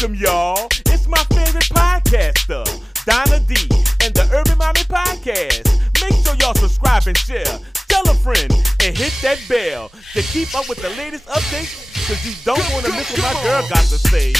Welcome, y'all. It's my favorite podcaster, Donna D, and the Urban Mommy Podcast. Make sure y'all subscribe and share. Tell a friend and hit that bell to keep up with the latest updates, because you don't want to miss what my girl got to say.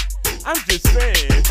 I'm just saying.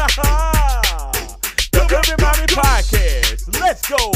the Urban Mommy Podcast. Let's go.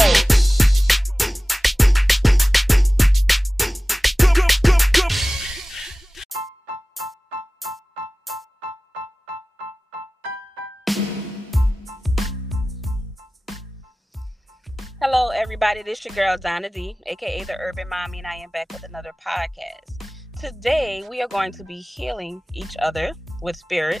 Hello, everybody. This is your girl Donna D, aka the Urban Mommy, and I am back with another podcast. Today, we are going to be healing each other with spirit,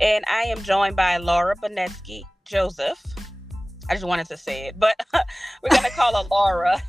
and I am joined by Laura Bonetszky Joseph. I just wanted to say it, but we're going to call her Laura.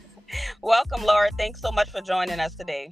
Welcome, Laura. Thanks so much for joining us today.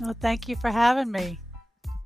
Well, thank you for having me.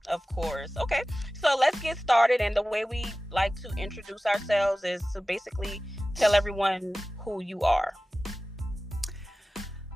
Of course. Okay, so let's get started. And the way we like to introduce ourselves is to basically tell everyone who you are.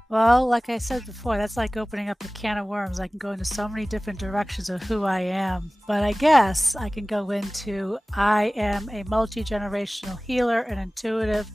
Well, like I said before, that's like opening up a can of worms. I can go into so many different directions of who I am. But I guess I can go into I am a multi generational healer and intuitive.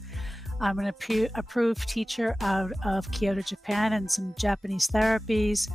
I'm an approved teacher out of Kyoto, Japan, and some Japanese therapies.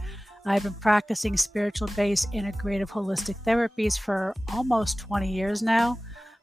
I've been practicing spiritual based integrative holistic therapies for almost 20 years now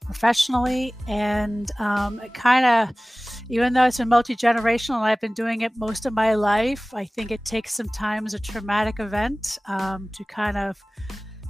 professionally. And um, it kind of, even though it's been multi generational I've been doing it most of my life, I think it takes some time as a traumatic event um, to kind of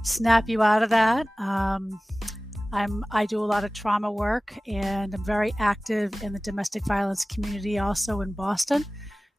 snap you out of that. Um, I'm, I do a lot of trauma work and I'm very active in the domestic violence community also in Boston.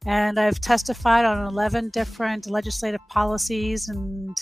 And I've testified on 11 different legislative policies and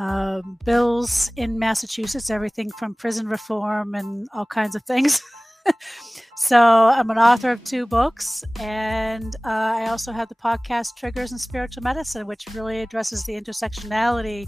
uh, bills in Massachusetts, everything from prison reform and all kinds of things. so I'm an author of two books, and uh, I also have the podcast Triggers and Spiritual Medicine, which really addresses the intersectionality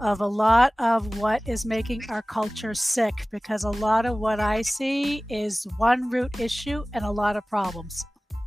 of a lot of what is making our culture sick. Because a lot of what I see is one root issue and a lot of problems.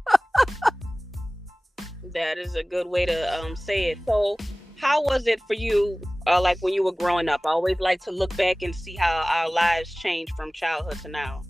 that is a good way to um, say it. So how was it for you uh, like when you were growing up? I always like to look back and see how our lives changed from childhood to now.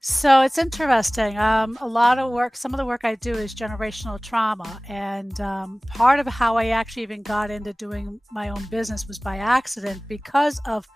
So it's interesting um, a lot of work some of the work i do is generational trauma and um, part of how i actually even got into doing my own business was by accident because of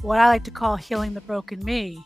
what i like to call healing the broken me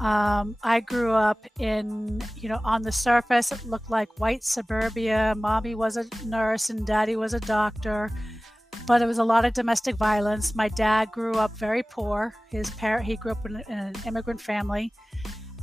um, I grew up in, you know, on the surface, it looked like white suburbia. Mommy was a nurse and daddy was a doctor, but it was a lot of domestic violence. My dad grew up very poor. His parent, he grew up in, in an immigrant family.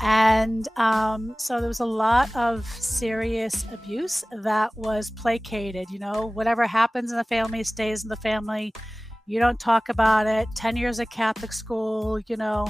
And um, so there was a lot of serious abuse that was placated. You know, whatever happens in the family stays in the family. You don't talk about it. 10 years at Catholic school, you know,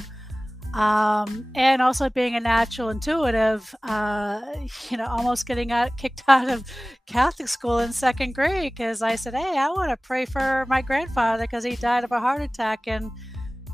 um, and also being a natural intuitive, uh, you know, almost getting out, kicked out of Catholic school in second grade because I said, "Hey, I want to pray for my grandfather because he died of a heart attack in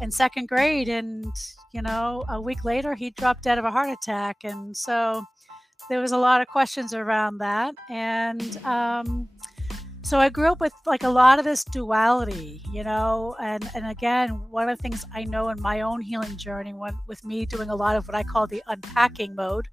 in second grade," and you know, a week later he dropped dead of a heart attack, and so there was a lot of questions around that, and um, so I grew up with like a lot of this duality, you know, and and again, one of the things I know in my own healing journey, when, with me doing a lot of what I call the unpacking mode,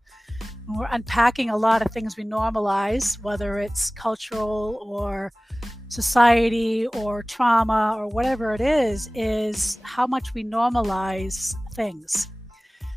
we're unpacking a lot of things we normalize, whether it's cultural or society or trauma or whatever it is, is how much we normalize things.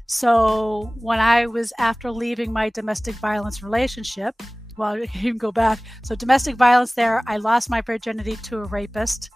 So when I was after leaving my domestic violence relationship, well, you can go back. So domestic violence there, I lost my virginity to a rapist.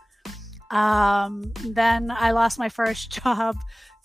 Um, then I lost my first job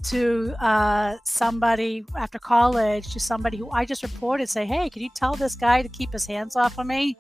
to uh, somebody after college, to somebody who I just reported, say, hey, can you tell this guy to keep his hands off of me?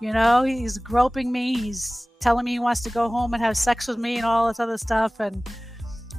You know, he's groping me. He's telling me he wants to go home and have sex with me and all this other stuff. And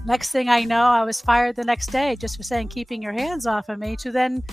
next thing I know, I was fired the next day just for saying, keeping your hands off of me, to then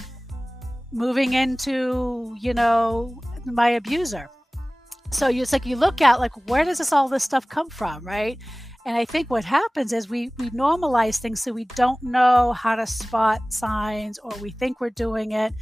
moving into, you know, my abuser. So it's like you look at like where does this all this stuff come from, right? And I think what happens is we we normalize things so we don't know how to spot signs or we think we're doing it.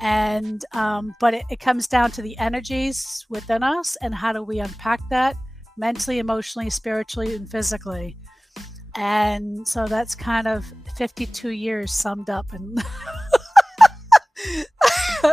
And um, but it, it comes down to the energies within us and how do we unpack that mentally, emotionally, spiritually, and physically. And so that's kind of 52 years summed up in,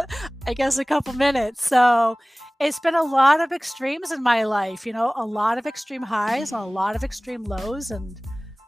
I guess, a couple minutes. So it's been a lot of extremes in my life, you know, a lot of extreme highs and a lot of extreme lows. And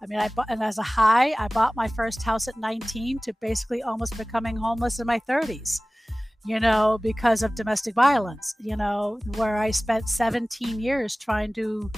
I mean, I bought, and as a high, I bought my first house at 19 to basically almost becoming homeless in my 30s, you know, because of domestic violence, you know, where I spent 17 years trying to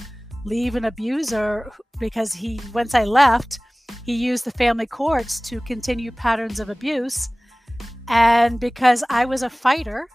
leave an abuser because he, once I left, he used the family courts to continue patterns of abuse. And because I was a fighter,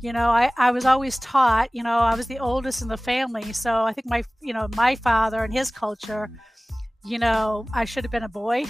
you know, I, I was always taught, you know, I was the oldest in the family. So I think my, you know, my father and his culture you know, I should have been a boy.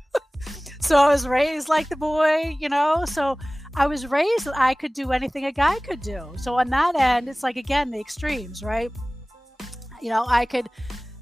so I was raised like the boy, you know. So I was raised that I could do anything a guy could do. So on that end, it's like again the extremes, right? You know, I could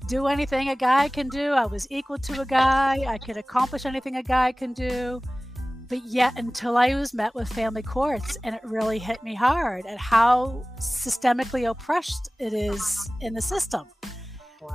do anything a guy can do. I was equal to a guy. I could accomplish anything a guy can do. But yet, until I was met with family courts, and it really hit me hard at how systemically oppressed it is in the system.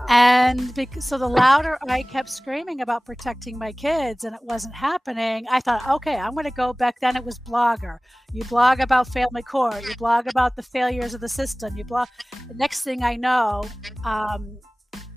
And because, so the louder I kept screaming about protecting my kids and it wasn't happening, I thought, okay, I'm going to go back then. It was Blogger. You blog about family court. You blog about the failures of the system. You blog. The next thing I know, um,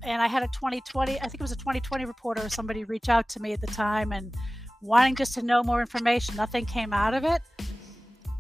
and I had a 2020, I think it was a 2020 reporter or somebody reach out to me at the time and wanting just to know more information. Nothing came out of it.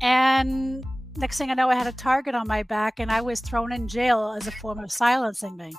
And next thing I know, I had a target on my back and I was thrown in jail as a form of silencing me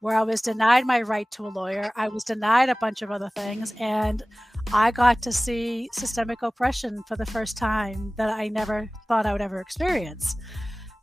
where I was denied my right to a lawyer. I was denied a bunch of other things. And I got to see systemic oppression for the first time that I never thought I would ever experience.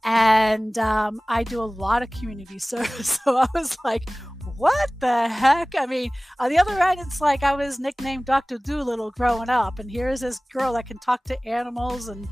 And um, I do a lot of community service. So I was like, what the heck? I mean, on the other end, it's like I was nicknamed Dr. Dolittle growing up. And here's this girl that can talk to animals and,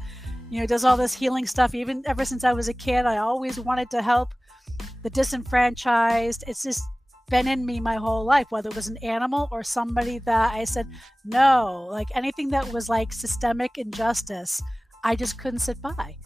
you know, does all this healing stuff. Even ever since I was a kid, I always wanted to help the disenfranchised. It's just been in me my whole life, whether it was an animal or somebody that I said, no, like anything that was like systemic injustice, I just couldn't sit by.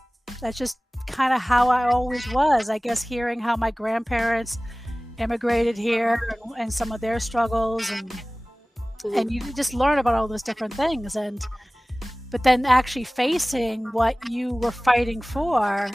That's just kind of how I always was. I guess hearing how my grandparents immigrated here and some of their struggles and and you just learn about all those different things and but then actually facing what you were fighting for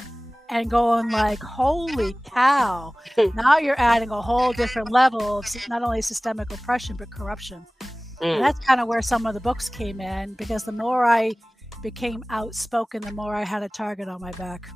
and going like, holy cow! now you're adding a whole different level of not only systemic oppression but corruption. Mm. And that's kind of where some of the books came in because the more I became outspoken, the more I had a target on my back.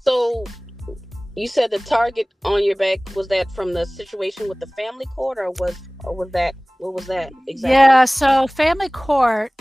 so you said the target on your back was that from the situation with the family court or was or was that what was that exactly? Yeah, so family court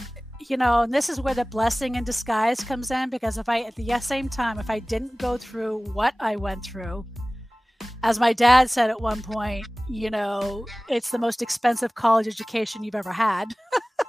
you know, and this is where the blessing in disguise comes in because if I, at the same time, if I didn't go through what I went through, as my dad said at one point, you know, it's the most expensive college education you've ever had.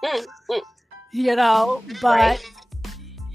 Mm, mm. you know, but right.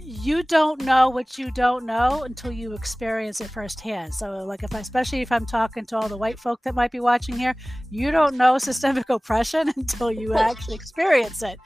You don't know what you don't know until you experience it firsthand. So, like, if I, especially if I'm talking to all the white folk that might be watching here, you don't know systemic oppression until you actually experience it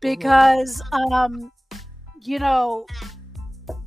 because um, you know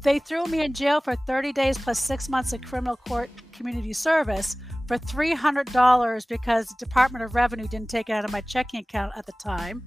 they threw me in jail for 30 days plus six months of criminal court community service for $300 because the Department of Revenue didn't take it out of my checking account at the time.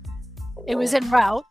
It was en route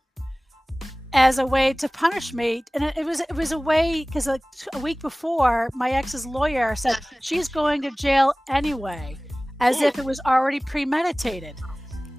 as a way to punish me, and it, was it was a way because a, a week before my ex's lawyer said she's going to jail anyway, as if it was already premeditated.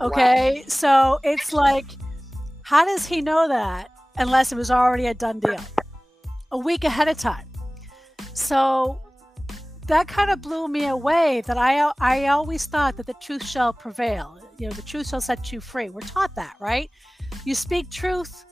Okay, wow. so it's like how does he know that unless it was already a done deal a week ahead of time? So that kind of blew me away that I, I always thought that the truth shall prevail. You know, the truth shall set you free. We're taught that, right? You speak truth,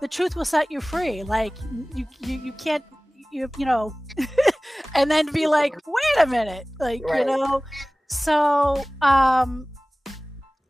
the truth will set you free. Like you, you, you can't, you, you know, and then be like, wait a minute, like, right. you know, so, um,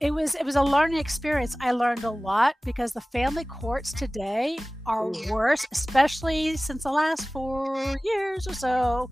it was it was a learning experience. I learned a lot because the family courts today are worse, especially since the last four years or so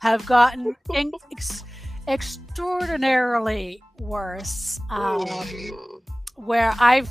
have gotten ex, extraordinarily worse. Um, where I've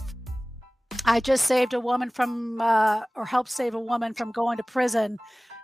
I just saved a woman from uh, or helped save a woman from going to prison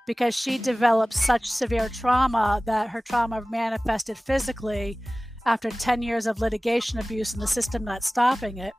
because she developed such severe trauma that her trauma manifested physically after 10 years of litigation abuse and the system not stopping it.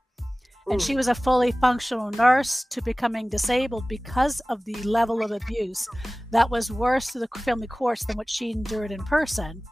And she was a fully functional nurse to becoming disabled because of the level of abuse that was worse to the family courts than what she endured in person.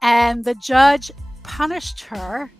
And the judge punished her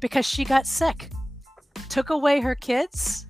because she got sick, took away her kids,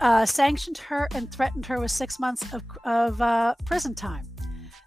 uh, sanctioned her, and threatened her with six months of, of uh, prison time.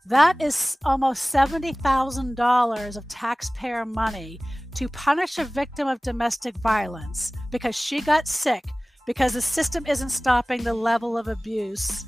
That is almost $70,000 of taxpayer money to punish a victim of domestic violence because she got sick because the system isn't stopping the level of abuse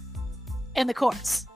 in the courts.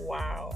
Wow.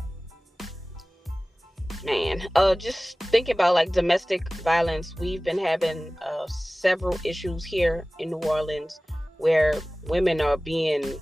Man, uh, just thinking about like domestic violence, we've been having uh, several issues here in New Orleans where women are being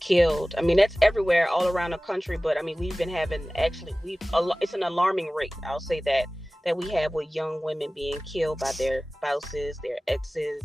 killed. I mean, that's everywhere, all around the country. But I mean, we've been having actually, we it's an alarming rate. I'll say that that we have with young women being killed by their spouses, their exes,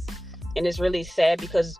and it's really sad because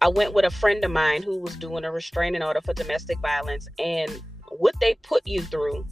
I went with a friend of mine who was doing a restraining order for domestic violence, and what they put you through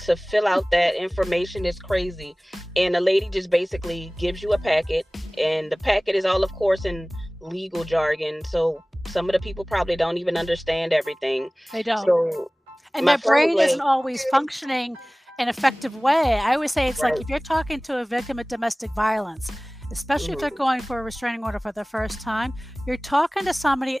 to fill out that information is crazy. And the lady just basically gives you a packet, and the packet is all, of course, in legal jargon. So some of the people probably don't even understand everything. They don't. So and my their brain friend isn't always functioning in an effective way. I always say it's like if you're talking to a victim of domestic violence, especially if mm-hmm. they're going for a restraining order for the first time, you're talking to somebody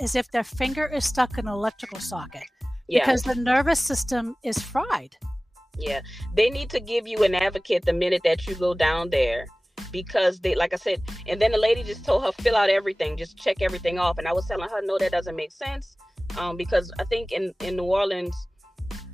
as if their finger is stuck in an electrical socket yeah, because the nervous system is fried. Yeah, they need to give you an advocate the minute that you go down there because they, like I said, and then the lady just told her fill out everything, just check everything off, and I was telling her no, that doesn't make sense, um, because I think in in New Orleans.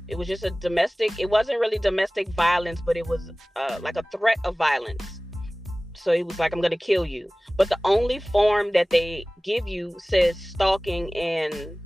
It was just a domestic. It wasn't really domestic violence, but it was uh, like a threat of violence. So he was like, "I'm gonna kill you." But the only form that they give you says stalking and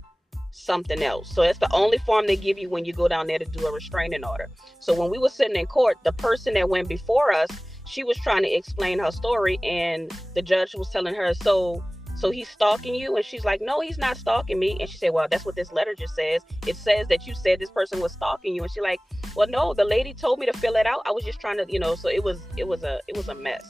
something else. So that's the only form they give you when you go down there to do a restraining order. So when we were sitting in court, the person that went before us, she was trying to explain her story, and the judge was telling her, "So, so he's stalking you?" And she's like, "No, he's not stalking me." And she said, "Well, that's what this letter just says. It says that you said this person was stalking you." And she like, "Well, no, the lady told me to fill it out. I was just trying to, you know." So it was, it was a, it was a mess.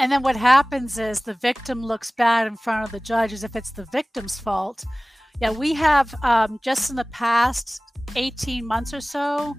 And then what happens is the victim looks bad in front of the judge as if it's the victim's fault. Yeah, we have um, just in the past 18 months or so,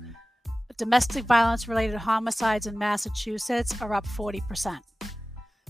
domestic violence related homicides in Massachusetts are up 40%.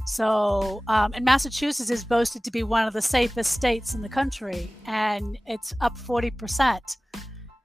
So, um, and Massachusetts is boasted to be one of the safest states in the country, and it's up 40%.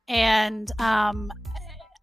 And um,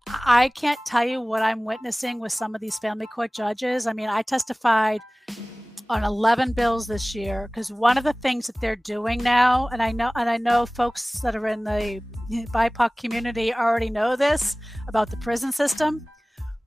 I can't tell you what I'm witnessing with some of these family court judges. I mean, I testified on 11 bills this year because one of the things that they're doing now, and I know, and I know folks that are in the BIPOC community already know this about the prison system,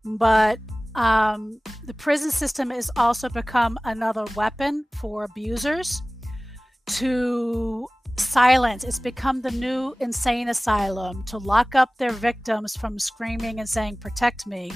but um, the prison system has also become another weapon for abusers to silence. It's become the new insane asylum to lock up their victims from screaming and saying, Protect me.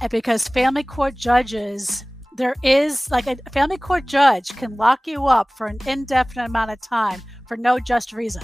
And because family court judges, there is like a family court judge can lock you up for an indefinite amount of time for no just reason.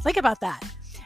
Think about that.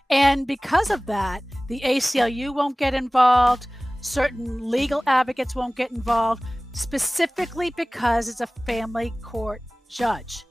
And because of that, the ACLU won't get involved, certain legal advocates won't get involved, specifically because it's a family court judge,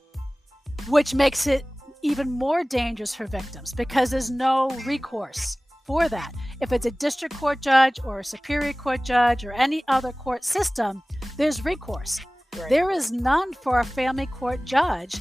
which makes it even more dangerous for victims because there's no recourse for that. If it's a district court judge or a superior court judge or any other court system, there's recourse. Right. There is none for a family court judge.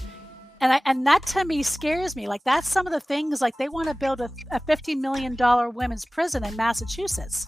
And I, and that to me scares me. Like that's some of the things like they want to build a, a $50 million women's prison in Massachusetts.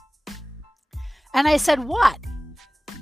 And I said, what?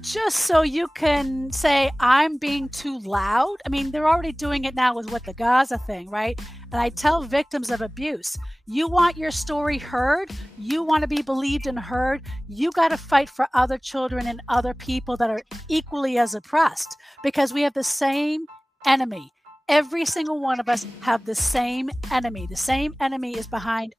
Just so you can say I'm being too loud. I mean, they're already doing it now with what the Gaza thing, right? And I tell victims of abuse, you want your story heard, you want to be believed and heard, you got to fight for other children and other people that are equally as oppressed because we have the same enemy. Every single one of us have the same enemy. The same enemy is behind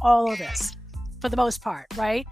all of this for the most part, right?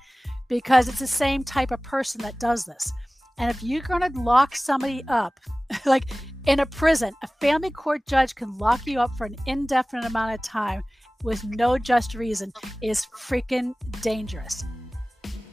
Because it's the same type of person that does this. And if you're going to lock somebody up, like in a prison, a family court judge can lock you up for an indefinite amount of time with no just reason is freaking dangerous.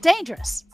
Dangerous.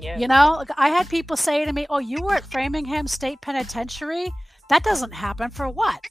Yeah. You know, like, I had people say to me, "Oh, you were at Framingham State Penitentiary? That doesn't happen for what?"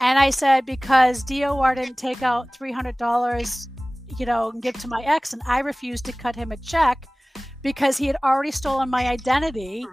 And I said, "Because DOR didn't take out three hundred dollars, you know, and give to my ex, and I refused to cut him a check because he had already stolen my identity,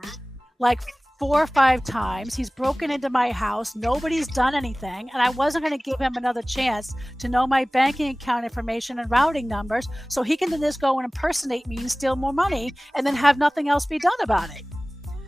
like four or five times. He's broken into my house. Nobody's done anything. And I wasn't going to give him another chance to know my banking account information and routing numbers so he can then just go and impersonate me and steal more money and then have nothing else be done about it.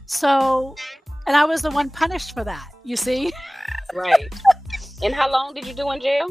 So, and I was the one punished for that, you see? Right. and how long did you do in jail?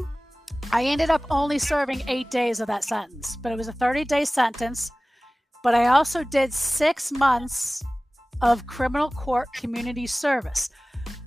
I ended up only serving eight days of that sentence, but it was a 30 day sentence. But I also did six months of criminal court community service.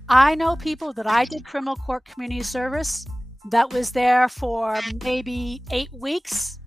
I know people that I did criminal court community service that was there for maybe eight weeks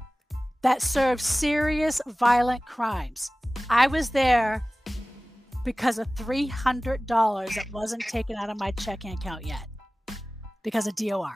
that served serious violent crimes. I was there because of $300 that wasn't taken out of my checking account yet because of DOR.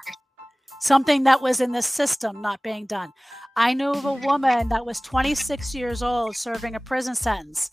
Something that was in the system not being done. I knew of a woman that was 26 years old serving a prison sentence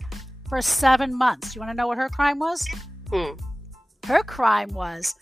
for seven months. You want to know what her crime was? Hmm. Her crime was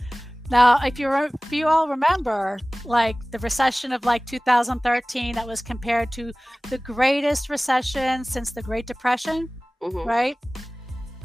now, if you re- if you all remember, like the recession of like 2013, that was compared to the greatest recession since the Great Depression, Mhm. right?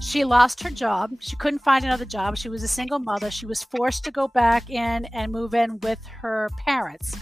She lost her job. She couldn't find another job. She was a single mother. She was forced to go back in and move in with her parents,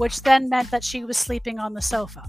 which then meant that she was sleeping on the sofa.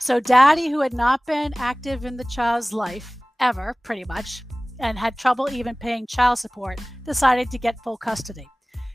So, daddy, who had not been active in the child's life ever, pretty much, and had trouble even paying child support, decided to get full custody.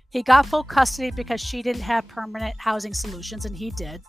He got full custody because she didn't have permanent housing solutions, and he did,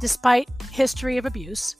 despite history of abuse.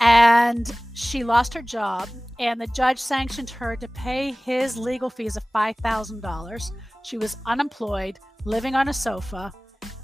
And she lost her job, and the judge sanctioned her to pay his legal fees of $5,000. She was unemployed, living on a sofa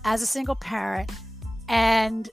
as a single parent, and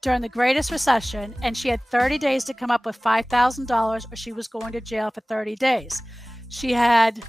during the greatest recession, and she had 30 days to come up with $5,000 or she was going to jail for 30 days. She had,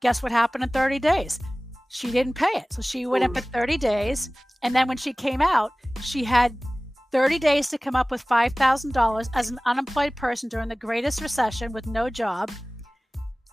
guess what happened in 30 days? She didn't pay it. So she went in for 30 days. And then when she came out, she had 30 days to come up with $5,000 as an unemployed person during the greatest recession with no job,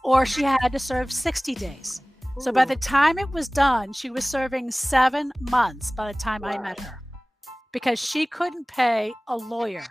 or she had to serve 60 days. So by the time it was done, she was serving seven months by the time I met her because she couldn't pay a lawyer.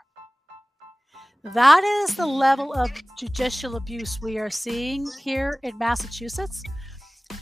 That is the level of judicial abuse we are seeing here in Massachusetts.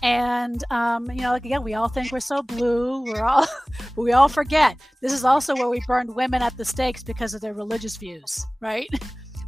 And um, you know, like again, we all think we're so blue. We're all, we all forget this is also where we burned women at the stakes because of their religious views, right?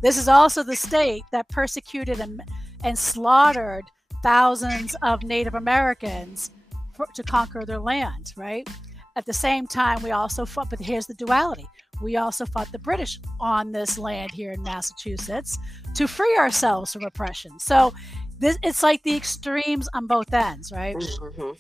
This is also the state that persecuted and, and slaughtered thousands of Native Americans for, to conquer their land, right? At the same time, we also fought, but here's the duality. We also fought the British on this land here in Massachusetts to free ourselves from oppression. So this, it's like the extremes on both ends, right? Mhm.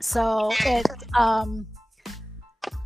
So it um,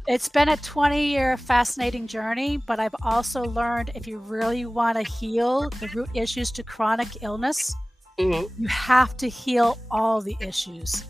it's been a 20 year fascinating journey, but I've also learned if you really want to heal the root issues to chronic illness, Mhm. you have to heal all the issues.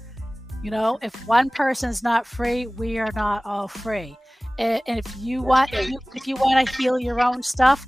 You know, if one person's not free, we are not all free. And if you want, if you, if you want to heal your own stuff,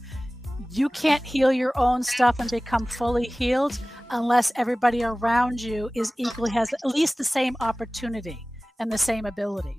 you can't heal your own stuff and become fully healed unless everybody around you is equally has at least the same opportunity and the same ability.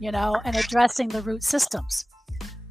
You know, and addressing the root systems.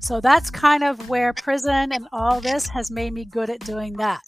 So that's kind of where prison and all this has made me good at doing that.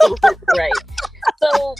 right. So,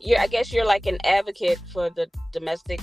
you're. I guess you're like an advocate for the domestic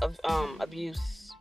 of um abuse.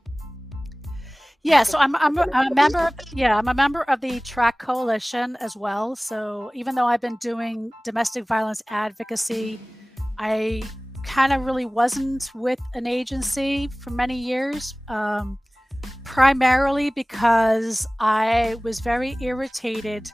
Yeah, so I'm I'm, a- I'm a member. Of, yeah, I'm a member of the Track Coalition as well. So even though I've been doing domestic violence advocacy, I kind of really wasn't with an agency for many years. Um, primarily because I was very irritated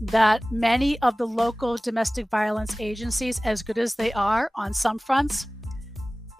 that many of the local domestic violence agencies, as good as they are on some fronts,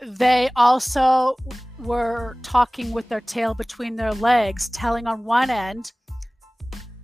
they also were talking with their tail between their legs, telling on one end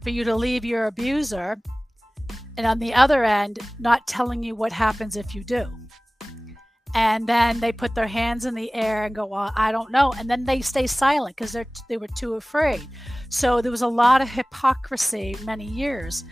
for you to leave your abuser, and on the other end, not telling you what happens if you do. And then they put their hands in the air and go, "Well, I don't know," and then they stay silent because they're they were too afraid. So there was a lot of hypocrisy many years.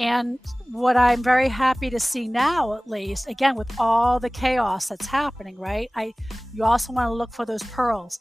And what I'm very happy to see now, at least, again with all the chaos that's happening, right? I you also want to look for those pearls.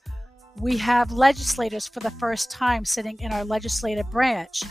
We have legislators for the first time sitting in our legislative branch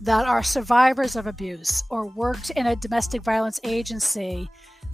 that are survivors of abuse or worked in a domestic violence agency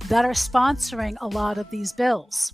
that are sponsoring a lot of these bills,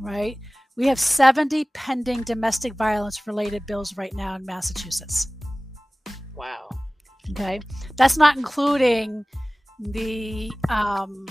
right? We have 70 pending domestic violence related bills right now in Massachusetts. Wow. Okay. That's not including the um,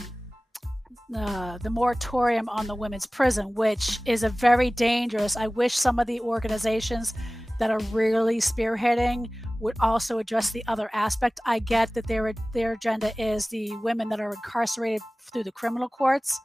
uh, the moratorium on the women's prison, which is a very dangerous. I wish some of the organizations that are really spearheading would also address the other aspect. I get that their their agenda is the women that are incarcerated through the criminal courts,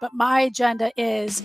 but my agenda is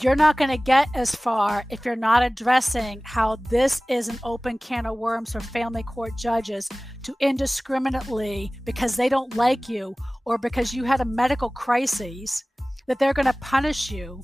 you're not going to get as far if you're not addressing how this is an open can of worms for family court judges to indiscriminately because they don't like you or because you had a medical crisis that they're going to punish you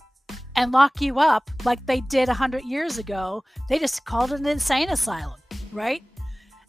and lock you up like they did 100 years ago they just called it an insane asylum right?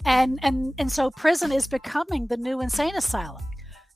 And and and so prison is becoming the new insane asylum.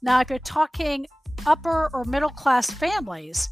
Now, if you're talking upper or middle class families,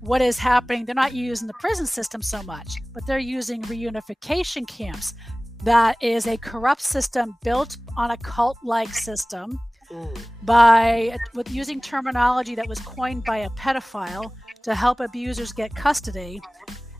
what is happening? They're not using the prison system so much, but they're using reunification camps. That is a corrupt system built on a cult-like system mm. by with using terminology that was coined by a pedophile to help abusers get custody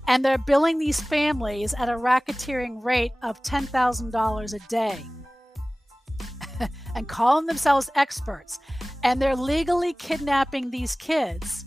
and they're billing these families at a racketeering rate of $10,000 a day and calling themselves experts. And they're legally kidnapping these kids,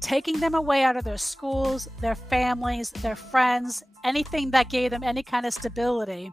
taking them away out of their schools, their families, their friends, anything that gave them any kind of stability,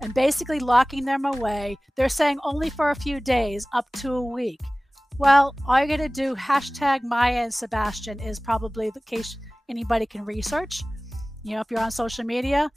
and basically locking them away. They're saying only for a few days, up to a week. Well, all you're going to do, hashtag Maya and Sebastian is probably the case anybody can research, you know, if you're on social media,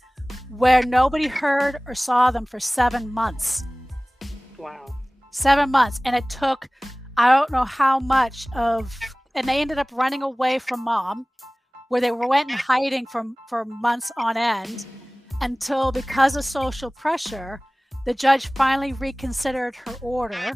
where nobody heard or saw them for seven months. Wow. Seven months. And it took, I don't know how much of, and they ended up running away from mom, where they went and hiding from for months on end until because of social pressure, the judge finally reconsidered her order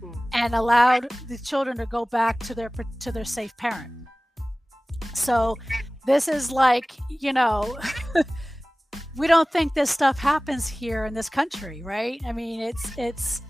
hmm. and allowed the children to go back to their to their safe parent. So this is like, you know, we don't think this stuff happens here in this country, right? I mean, it's it's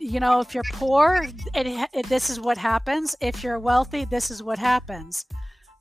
you know, if you're poor, it, it, this is what happens. If you're wealthy, this is what happens.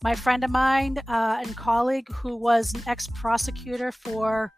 My friend of mine uh, and colleague, who was an ex-prosecutor for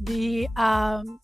the um,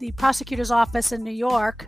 the prosecutor's office in New York,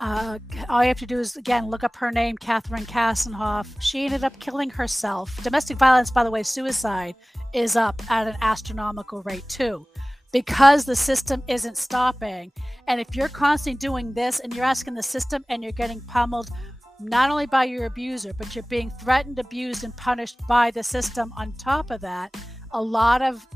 uh, all you have to do is again look up her name, Catherine Kassenoff. She ended up killing herself. Domestic violence, by the way, suicide is up at an astronomical rate too, because the system isn't stopping. And if you're constantly doing this and you're asking the system and you're getting pummeled not only by your abuser, but you're being threatened, abused, and punished by the system on top of that, a lot of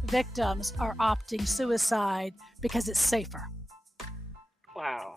victims are opting suicide because it's safer. Wow.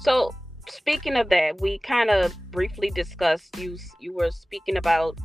So speaking of that, we kind of briefly discussed you you were speaking about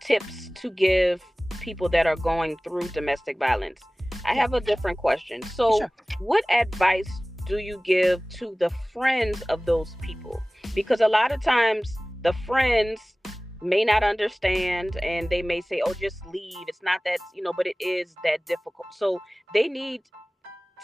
tips to give people that are going through domestic violence. I have a different question. So, sure. what advice do you give to the friends of those people? Because a lot of times the friends may not understand and they may say, "Oh, just leave. It's not that, you know, but it is that difficult." So, they need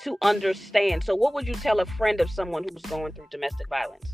to understand. So, what would you tell a friend of someone who's going through domestic violence?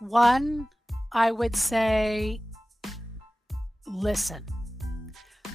One, I would say listen.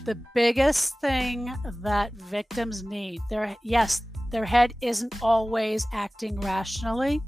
The biggest thing that victims need, their yes, their head isn't always acting rationally.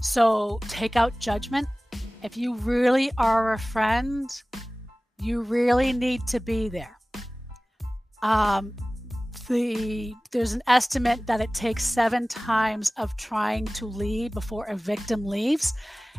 So take out judgment. If you really are a friend, you really need to be there. Um, the there's an estimate that it takes seven times of trying to leave before a victim leaves.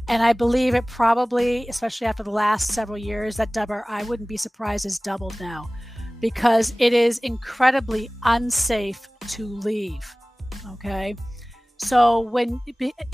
And i believe it probably especially after the last several years that number i wouldn't be surprised is doubled now because it is incredibly unsafe to leave okay? So when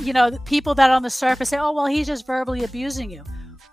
you know people that on the surface say, "Oh, well, he's just verbally abusing you,"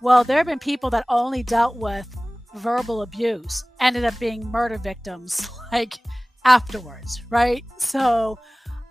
well, there have been people that only dealt with verbal abuse ended up being murder victims like afterwards, right? So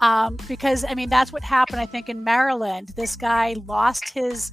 um, because I mean that's what happened. I think in Maryland, this guy lost his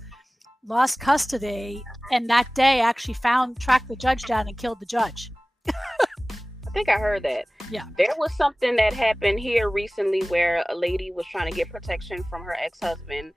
lost custody, and that day actually found tracked the judge down and killed the judge. I think I heard that. Yeah. There was something that happened here recently where a lady was trying to get protection from her ex-husband.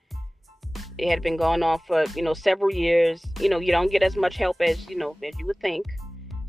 It had been going on for, you know, several years. You know, you don't get as much help as, you know, as you would think.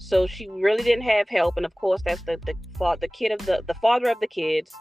So she really didn't have help. And of course that's the the, the kid of the the father of the kids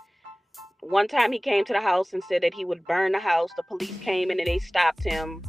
one time he came to the house and said that he would burn the house. The police came in and they stopped him.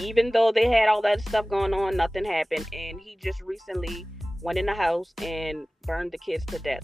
Even though they had all that stuff going on, nothing happened. And he just recently went in the house and burned the kids to death.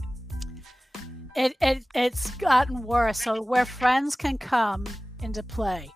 It, it it's gotten worse. So where friends can come into play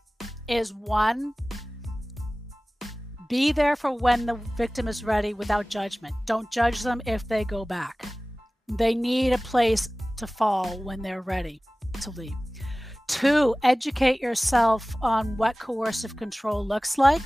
is one be there for when the victim is ready without judgment. Don't judge them if they go back. They need a place to fall when they're ready to leave. Two, educate yourself on what coercive control looks like.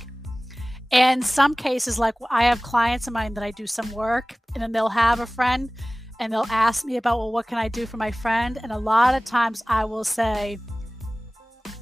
And some cases, like I have clients of mine that I do some work, and then they'll have a friend and they'll ask me about, well, what can I do for my friend? And a lot of times I will say,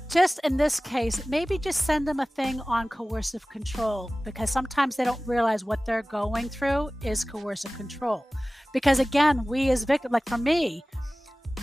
just in this case, maybe just send them a thing on coercive control because sometimes they don't realize what they're going through is coercive control. Because again, we as victims, like for me,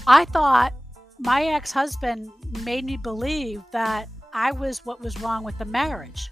I thought my ex husband made me believe that I was what was wrong with the marriage.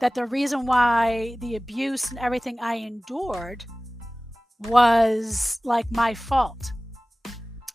That the reason why the abuse and everything I endured was like my fault.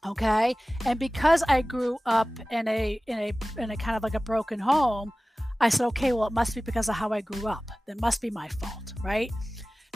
Okay. And because I grew up in a in a in a kind of like a broken home, I said, okay, well, it must be because of how I grew up. That must be my fault, right?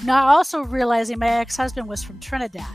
Now also realizing my ex-husband was from Trinidad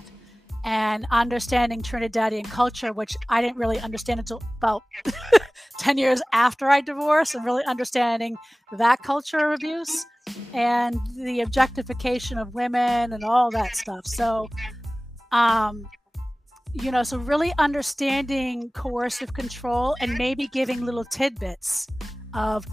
and understanding Trinidadian culture, which I didn't really understand until about 10 years after I divorced, and really understanding that culture of abuse and the objectification of women and all that stuff. So, um, you know, so really understanding coercive control and maybe giving little tidbits of,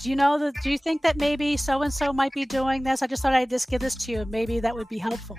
do you know that, do you think that maybe so and so might be doing this? I just thought I'd just give this to you. Maybe that would be helpful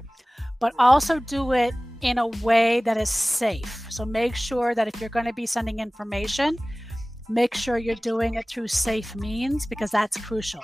but also do it in a way that is safe. So make sure that if you're going to be sending information, make sure you're doing it through safe means because that's crucial.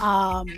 Um,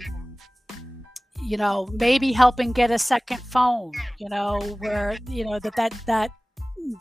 you know, maybe helping get a second phone, you know, where, you know, that, that, that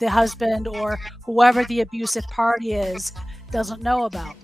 the husband or whoever the abusive party is doesn't know about.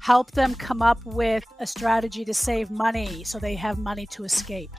Help them come up with a strategy to save money so they have money to escape.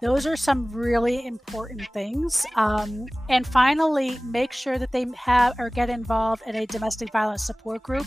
Those are some really important things. Um, and finally, make sure that they have or get involved in a domestic violence support group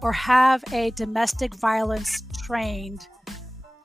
or have a domestic violence trained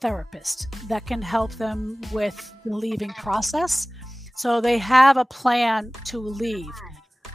therapist that can help them with the leaving process. So they have a plan to leave.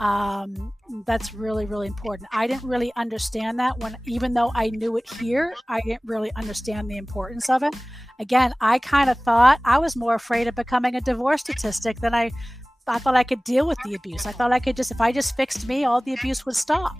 Um, that's really really important. I didn't really understand that when even though i knew it here i didn't really understand the importance of it. Again i kind of thought i was more afraid of becoming a divorce statistic than i i thought i could deal with the abuse. I thought i could just if i just fixed me all the abuse would stop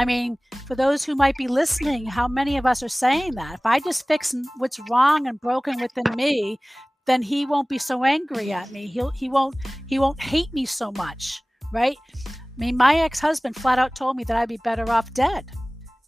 i mean for those who might be listening how many of us are saying that if i just fix what's wrong and broken within me then he won't be so angry at me he'll he won't he won't hate me so much right? I mean, my ex husband flat out told me that I'd be better off dead.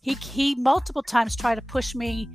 He, he multiple times tried to push me.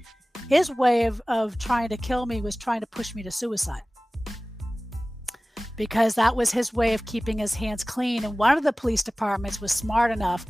His way of, of trying to kill me was trying to push me to suicide because that was his way of keeping his hands clean. And one of the police departments was smart enough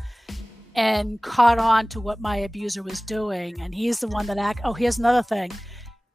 and caught on to what my abuser was doing. And he's the one that act. Oh, here's another thing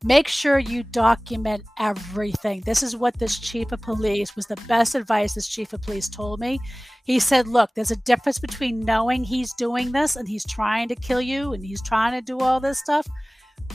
make sure you document everything. This is what this chief of police was the best advice this chief of police told me. He said, Look, there's a difference between knowing he's doing this and he's trying to kill you and he's trying to do all this stuff,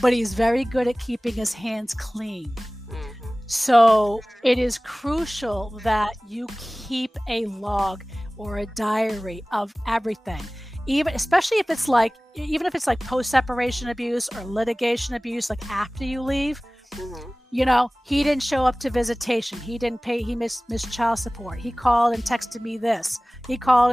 but he's very good at keeping his hands clean. Mm-hmm. So it is crucial that you keep a log or a diary of everything even especially if it's like even if it's like post separation abuse or litigation abuse like after you leave Mhm. You know, he didn't show up to visitation. He didn't pay. He missed missed child support. He called and texted me this. He called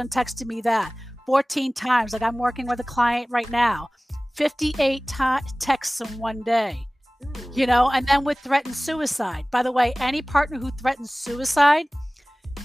and texted me that. 14 times. Like I'm working with a client right now. 58 ti texts in one day. Mm. You know, and then with threatened suicide. By the way, any partner who threatens suicide,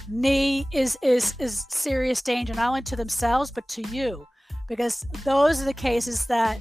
knee is is is serious danger not only to themselves but to you, because those are the cases that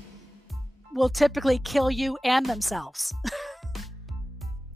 will typically kill you and themselves.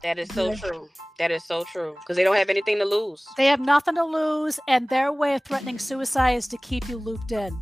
That is so true. That is so true because they don't have anything to lose. they have nothing to lose, and their way of threatening suicide is to keep you looped in.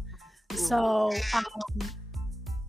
So, um,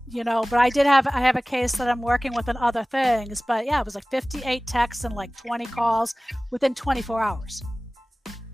you know, but I did have I have a case that I'm working with on other things, but yeah, it was like 58 texts and like 20 calls within 24 hours.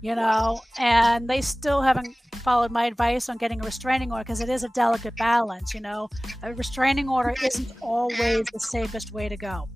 You know, and they still haven't followed my advice on getting a restraining order because it is a delicate balance. You know, a restraining order isn't always the safest way to go.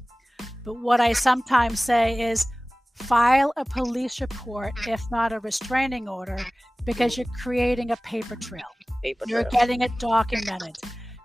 But what I sometimes say is file a police report, if not a restraining order, because you're creating a paper trail. Paper trail. You're getting it documented.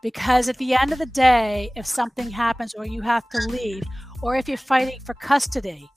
Because at the end of the day, if something happens or you have to leave, or if you're fighting for custody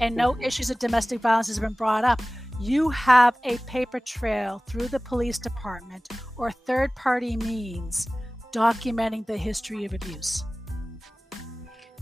and no Mhm. issues of domestic violence has been brought up, you have a paper trail through the police department or third party means documenting the history of abuse.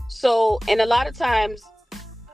So, and a lot of times,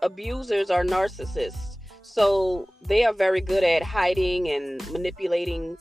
abusers are narcissists. So they are very good at hiding and manipulating.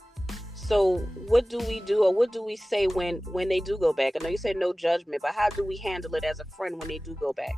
So, what do we do, or what do we say when when they do go back? I know you said no judgment, but how do we handle it as a friend when they do go back?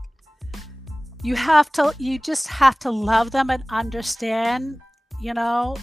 You have to you just have to love them and understand you know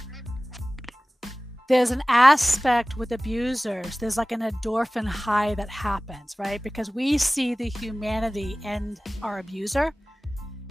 there's an aspect with abusers there's like an endorphin high that happens right? Because we see the humanity in our abuser.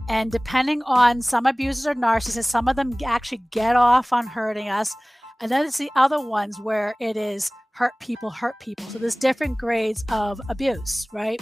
And depending on some abusers are narcissists some of them actually get off on hurting us. And then it's the other ones where it is hurt people hurt people. So there's different grades of abuse right?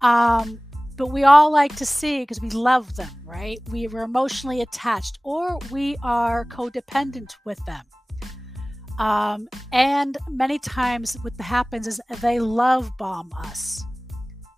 Um but we all like to see because we love them, right? We were emotionally attached or we are codependent with them. Um, and many times, what happens is they love bomb us,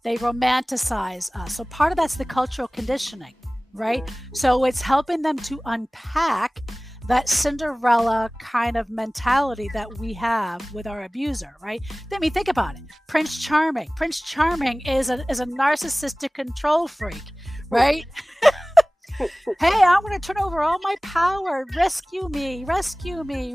they romanticize us. So, part of that's the cultural conditioning, right? So, it's helping them to unpack that Cinderella kind of mentality that we have with our abuser, right? I mean, think about it. Prince Charming. Prince Charming is a is a narcissistic control freak, right? hey, I'm going to turn over all my power. Rescue me! Rescue me!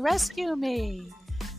Rescue me!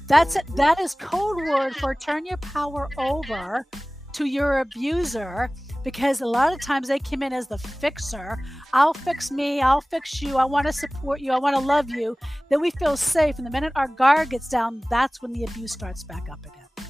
That's it. That is code word for turn your power over to your abuser because a lot of times they come in as the fixer. I'll fix me. I'll fix you. I want to support you. I want to love you. Then we feel safe. And the minute our guard gets down, that's when the abuse starts back up again.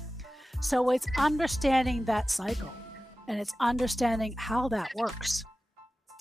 So it's understanding that cycle and it's understanding how that works.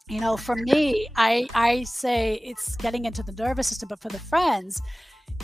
You know, for me, I I say it's getting into the nervous system, but for the friends,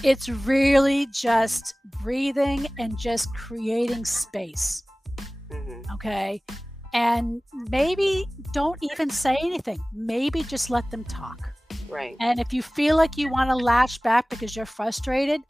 it's really just breathing and just creating space. Mhm. Okay. And maybe don't even say anything. Maybe just let them talk. Right. And if you feel like you want to lash back because you're frustrated,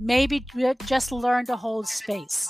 maybe just learn to hold space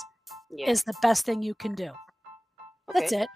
Yeah. is the best thing you can do. That's it.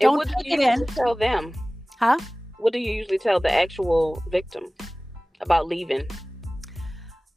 Don't what do take you it in. tell them? Huh? What do you usually tell the actual victim about leaving?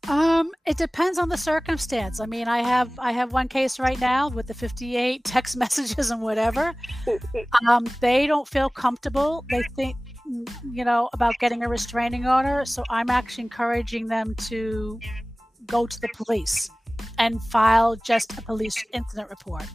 Um, it depends on the circumstance. I mean, I have I have one case right now with the 58 text messages and whatever. Um, they don't feel comfortable. They think mm, you know about getting a restraining order, so I'm actually encouraging them to go to the police and file just a police incident report.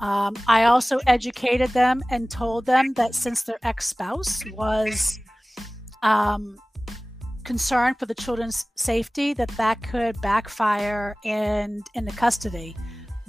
Um, I also educated them and told them that since their ex-spouse was um, concerned for the children's safety that that could backfire in in the custody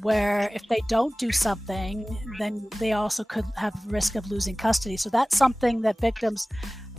where if they don't do something then they also could have risk of losing custody. So that's something that victims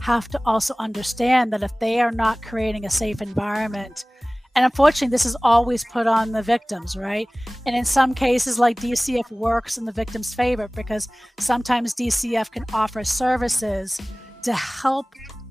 have to also understand that if they are not creating a safe environment and unfortunately this is always put on the victims right? And in some cases like dcf works in the victim's favor because sometimes dcf can offer services to help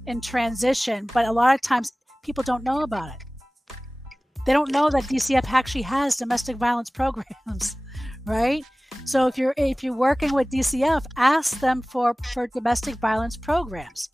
in transition, but a lot of times people don't know about it. They don't know that DCF actually has domestic violence programs, right? So if you're if you're working with DCF, ask them for for domestic violence programs.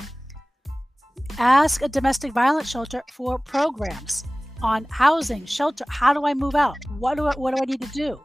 Ask a domestic violence shelter for programs on housing, shelter. How do I move out? What do I, what do I need to do?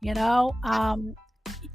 You know, um,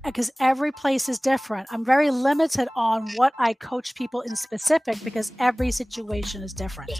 because every place is different. I'm very limited on what I coach people in specific because every situation is different.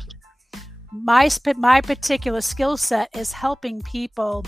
My my particular skill set is helping people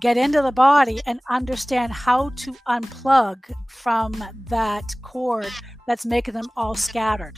get into the body and understand how to unplug from that cord that's making them all scattered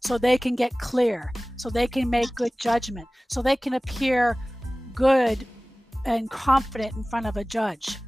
so they can get clear so they can make good judgment so they can appear good and confident in front of a judge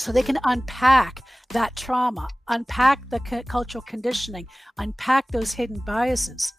so they can unpack that trauma, unpack the cultural conditioning, unpack those hidden biases,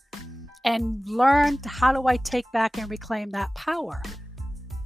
and learn how do I take back and reclaim that power.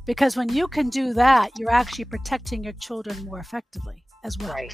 Because when you can do that, you're actually protecting your children more effectively as well. Right.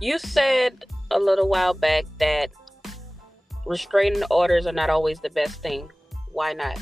You said a little while back that restraining orders are not always the best thing. Why not?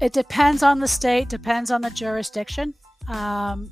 It depends on the state, depends on the jurisdiction. Um,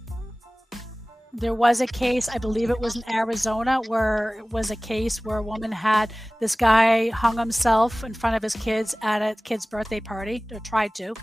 there was a case, I believe it was in Arizona, where it was a case where a woman had this guy hung himself in front of his kids at a kid's birthday party, or tried to.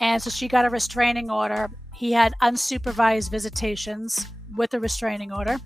And so she got a restraining order. He had unsupervised visitations with a restraining order.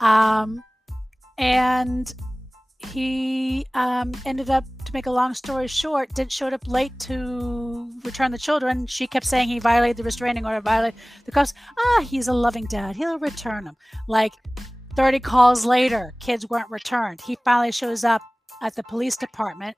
Um, and he um, ended up to make a long story short did showed up late to return the children. She kept saying he violated the restraining order violated the cops ah he's a loving dad. He'll return them like 30 calls later kids weren't returned. He finally shows up at the police department.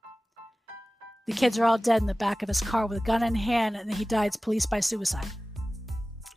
The kids are all dead in the back of his car with a gun in hand and he dies police by suicide.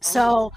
So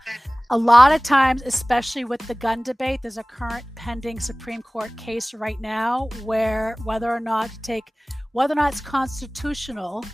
a lot of times, especially with the gun debate, there's a current pending Supreme Court case right now where whether or not to take whether or not it's constitutional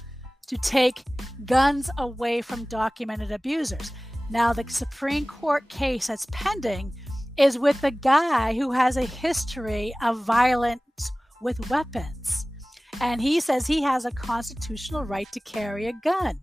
to take guns away from documented abusers. Now, the Supreme Court case that's pending is with a guy who has a history of violence with weapons. And he says he has a constitutional right to carry a gun.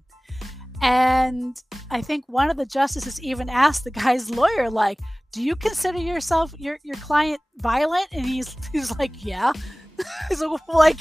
And I think one of the justices even asked the guy's lawyer, like, do you consider yourself your your client violent? And he's he's like, yeah. so like,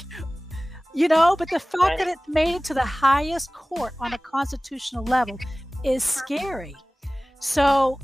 you know, but the fact that it's made it to the highest court on a constitutional level is scary. So,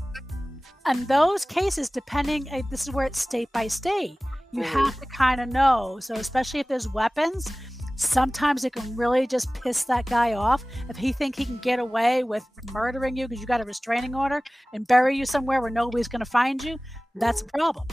in those cases, depending, eh, this is where it's state by state. You mm-hmm. have to kind of know. So, especially if there's weapons, sometimes it can really just piss that guy off if he think he can get away with murdering you because you got a restraining order and bury you somewhere where nobody's going to find you that's a problem.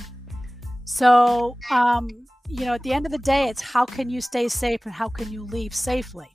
So um, you know at the end of the day it's how can you stay safe and how can you leave safely?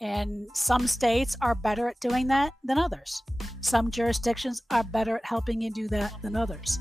And some states are better at doing that than others. Some jurisdictions are better at helping you do that than others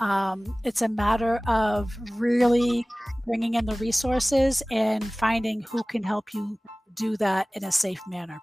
um, it's a matter of really bringing in the resources and finding who can help you do that in a safe manner.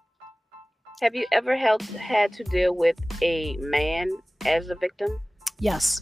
Have you ever held, had to deal with a man as a victim? Yes.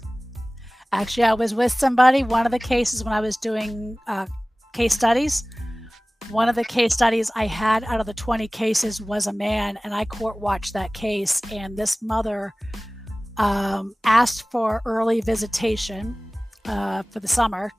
Actually, I was with somebody. One of the cases when I was doing uh, case studies, one of the case studies I had out of the 20 cases was a man, and I court watched that case. And this mother um, asked for early visitation uh, for the summer,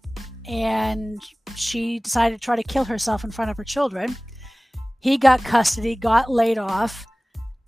and she decided to try to kill herself in front of her children. He got custody, got laid off,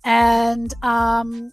and um,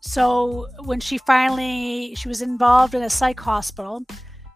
so when she finally she was involved in a psych hospital,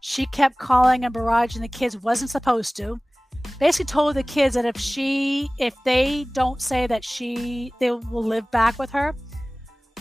she kept calling and barraging the kids. wasn't supposed to. Basically, told the kids that if she if they don't say that she they will live back with her,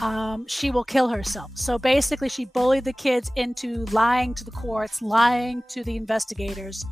um, she will kill herself. So basically, she bullied the kids into lying to the courts, lying to the investigators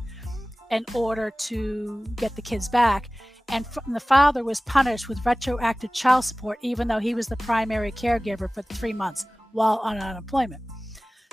in order to get the kids back. And the father was punished with retroactive child support, even though he was the primary caregiver for three months while on unemployment.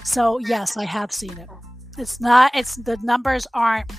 So, yes, I have seen it. It's not, it's the numbers aren't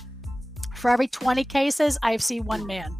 for every 20 cases, I've seen one man,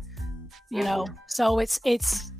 you know, so it's, it's,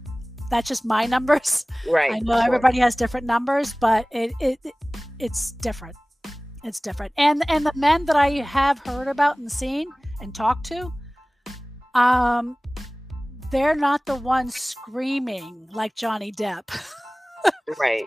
that's just my numbers. Right. I know everybody has different numbers, but it, it it's different. It's different. And and the men that I have heard about and seen and talked to, um, they're not the ones screaming like Johnny Depp. right.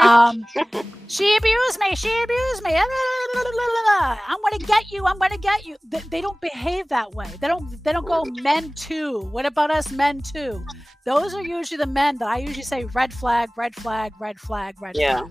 um, she abused me. She abused me. I'm going to get you. I'm going to get you. They, they, don't behave that way. They don't. They don't go men too. What about us men too? Those are usually the men that I usually say red flag, red flag, red flag, red yeah.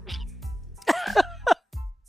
flag.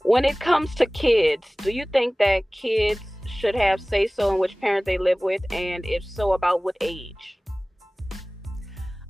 when it comes to kids, do you think that kids should have say so in which parent they live with, and if so, about what age?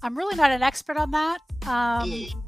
I'm really not an expert on that. Um, mm.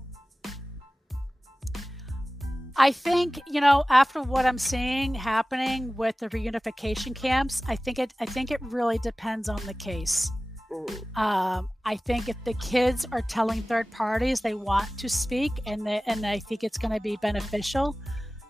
I think you know after what I'm seeing happening with the reunification camps, I think it I think it really depends on the case. Mm. Um, I think if the kids are telling third parties they want to speak and they, and I think it's going to be beneficial,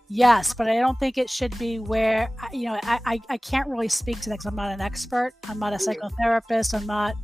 yes. But I don't think it should be where you know I, I, I can't really speak to that because I'm not an expert. I'm not a mm. psychotherapist. I'm not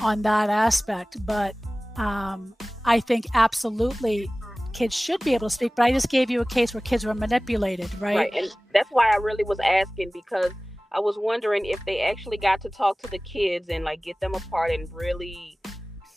on that aspect. But um, I think absolutely kids should be able to speak. But I just gave you a case where kids were manipulated, right? Right, and that's why I really was asking because I was wondering if they actually got to talk to the kids and like get them apart and really,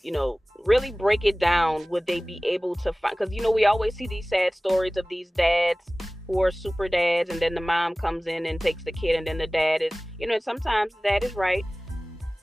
you know, really break it down. Would they be able to find? Because you know we always see these sad stories of these dads who are super dads, and then the mom comes in and takes the kid, and then the dad is, you know, sometimes the dad is right,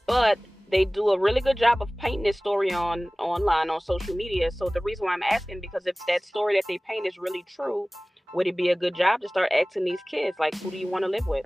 but they do a really good job of painting this story on online on social media. So the reason why I'm asking because if that story that they paint is really true, would it be a good job to start asking these kids like, who do you want to live with?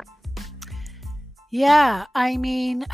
Yeah, I mean,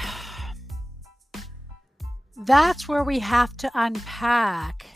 that's where we have to unpack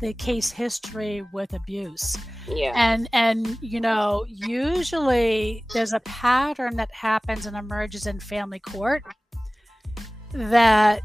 the case history with abuse. Yeah. And and you know, usually there's a pattern that happens and emerges in family court that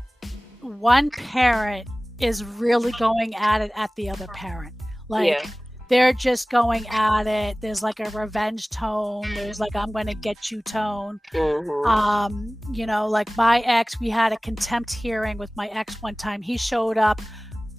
one parent is really going at it at the other parent. Like yeah. they're just going at it. There's like a revenge tone. There's like I'm going to get you tone. Mm-hmm. Um, you know, like my ex, we had a contempt hearing with my ex one time. He showed up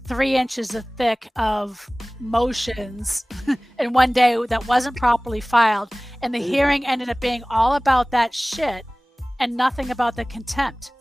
three inches of thick of motions in one day that wasn't properly filed, and the mm-hmm. hearing ended up being all about that shit and nothing about the contempt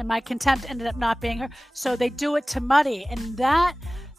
and my contempt ended up not being her. So they do it to muddy, and that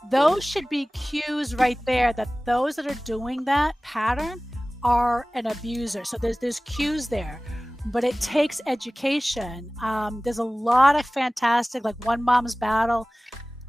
those should be cues right there that those that are doing that pattern are an abuser. So there's there's cues there, but it takes education. Um, there's a lot of fantastic, like One Mom's Battle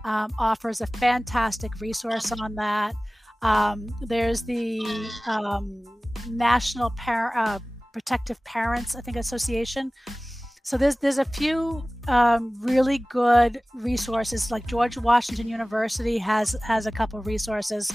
um, offers a fantastic resource on that. Um, there's the um, National Par- uh, Protective Parents, I think, Association so there's there's a few um, really good resources. Like George Washington University has has a couple resources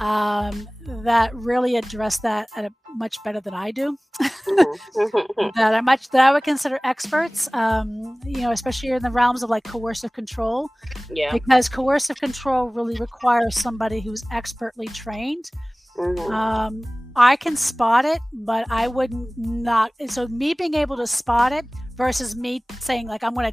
um, that really address that at a much better than I do. Mm-hmm. that are much that I would consider experts. Um, you know, especially in the realms of like coercive control. Yeah. Because coercive control really requires somebody who's expertly trained. Mm-hmm. Um, I can spot it, but I wouldn't not. So me being able to spot it versus me saying like I'm going to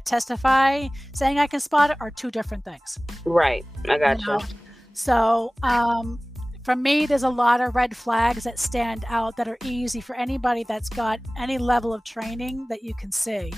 testify, saying I can spot it are two different things. Right. I got you. Know? you. So um, for me, there's a lot of red flags that stand out that are easy for anybody that's got any level of training that you can see.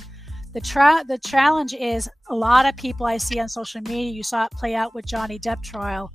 The tra- the challenge is a lot of people I see on social media. You saw it play out with Johnny Depp trial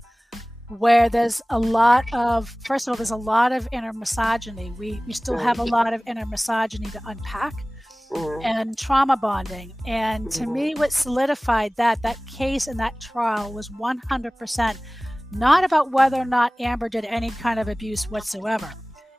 where there's a lot of first of all there's a lot of inner misogyny we we still have a mm-hmm. lot of inner misogyny to unpack mm-hmm. and trauma bonding and to mm-hmm. me what solidified that that case and that trial was 100% not about whether or not amber did any kind of abuse whatsoever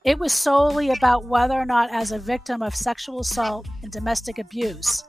it was solely about whether or not as a victim of sexual assault and domestic abuse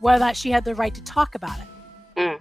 whether or not she had the right to talk about it mm.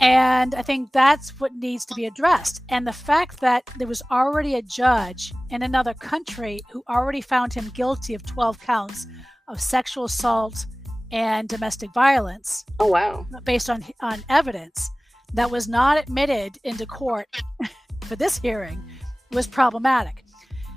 And I think that's what needs to be addressed. And the fact that there was already a judge in another country who already found him guilty of 12 counts of sexual assault and domestic violence. Oh, wow. Based on, on evidence that was not admitted into court for this hearing was problematic.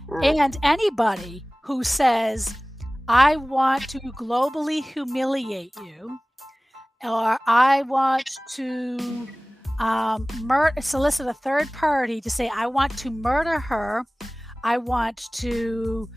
Mm. And anybody who says, I want to globally humiliate you or I want to um, mur- solicit a third party to say, I want to murder her. I want to,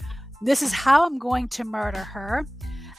this is how I'm going to murder her.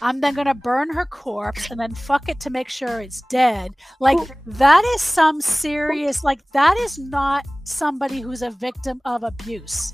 I'm then going to burn her corpse and then fuck it to make sure it's dead. Like, that is some serious, like, that is not somebody who's a victim of abuse.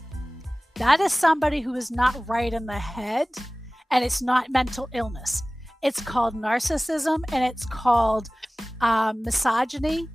That is somebody who is not right in the head and it's not mental illness. It's called narcissism and it's called um, misogyny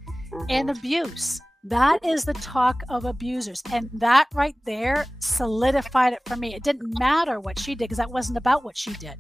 and Mhm. abuse. That is the talk of abusers. And that right there solidified it for me. It didn't matter what she did because that wasn't about what she did.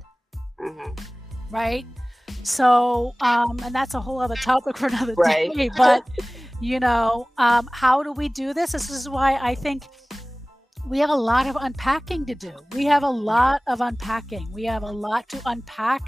Mhm. Right. So, um, and that's a whole other topic for another Right. day. But, you know, um, how do we do this? This is why I think we have a lot of unpacking to do. We have a lot of unpacking. We have a lot to unpack.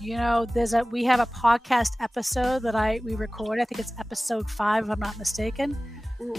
You know, there's a we have a podcast episode that I we record I think it's episode five, if I'm not mistaken,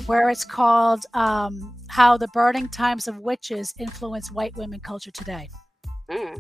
where it's called um, "How the Burning Times of Witches Influence White Women Culture Today." Mm.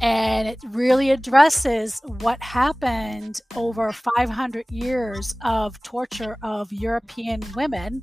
and it really addresses what happened over 500 years of torture of European women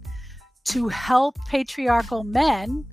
to help patriarchal men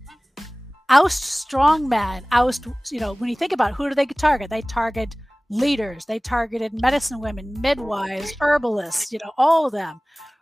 oust strong men, oust, you know, when you think about it, who do they target? They target leaders, they targeted medicine women, midwives, herbalists, you know, all of them,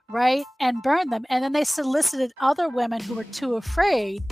right? And burned them. And then they solicited other women who were too afraid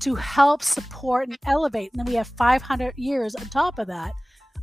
to help support and elevate. And then we have 500 years on top of that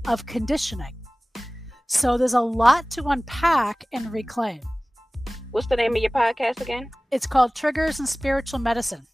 of conditioning. So there's a lot to unpack and reclaim. What's the name of your podcast again? It's called Triggers and Spiritual Medicine.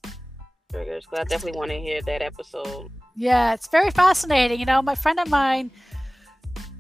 Triggers. I definitely want to hear that episode. Yeah, it's very fascinating. You know, my friend of mine,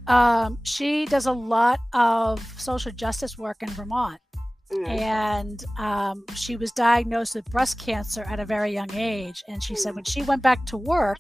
um, she does a lot of social justice work in Vermont. Mm. and um, she was diagnosed with breast cancer at a very young age. And she said when she went back to work,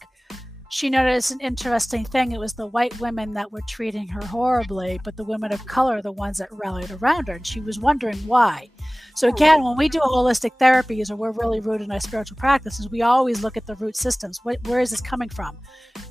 she noticed an interesting thing. It was the white women that were treating her horribly, but the women of color are the ones that rallied around her. And she was wondering why. So, oh. again, when we do holistic therapies or we're really rooted in our spiritual practices, we always look at the root systems. What, where is this coming from?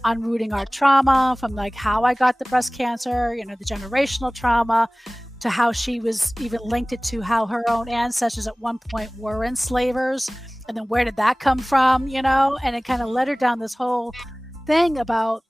Unrooting our trauma from like how I got the breast cancer, you know, the generational trauma, to how she was even linked it to how her own ancestors at one point were enslavers and then where did that come from you know and it kind of led her down this whole thing about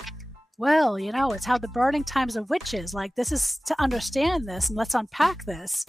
well you know it's how the burning times of witches like this is to understand this and let's unpack this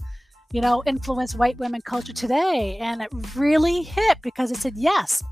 you know influence white women culture today and it really hit because it said yes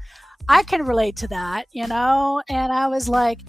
i can relate to that you know and i was like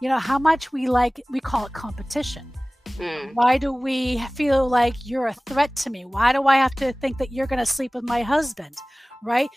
you know how much we like we call it competition Mm. why do we feel like you're a threat to me? Why do I have to think that you're going to sleep with my husband? Right?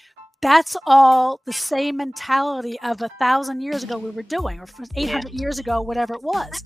That's all the same mentality of a thousand years ago we were doing, or 800 years ago, whatever it was.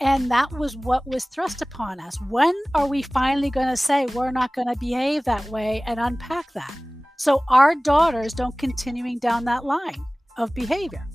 And that was what was thrust upon us. When are we finally going to say we're not going to behave that way and unpack that? So our daughters don't continuing down that line of behavior.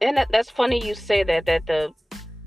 And that, that's funny you say that that the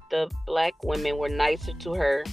the black women were nicer to her.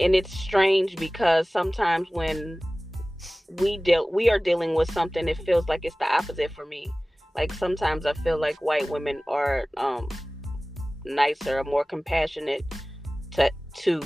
And it's strange because sometimes when we deal we are dealing with something it feels like it's the opposite for me. Like sometimes I feel like white women are um nicer, more compassionate to to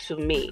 to me.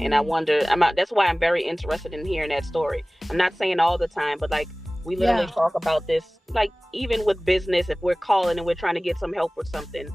And I Mm. wonder I'm not, that's why I'm very interested in hearing that story. I'm not saying all the time, but like we literally Yeah. talk about this like even with business if we're calling and we're trying to get some help with something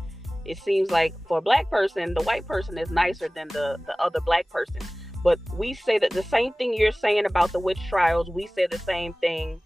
it seems like for a black person the white person is nicer than the the other black person but we say that the same thing you're saying about the witch trials we say the same thing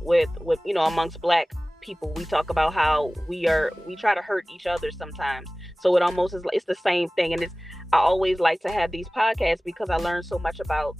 with with you know amongst black people. We talk about how we are we try to hurt each other sometimes. So it almost is it's the same thing. And it's i always like to have these podcasts because i learn so much about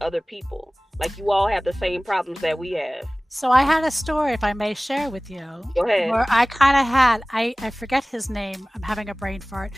other people. Like you all have the same problems that we have. So I had a story, if I may share with you. go ahead. where I kind of had I I forget his name. I'm having a brain fart,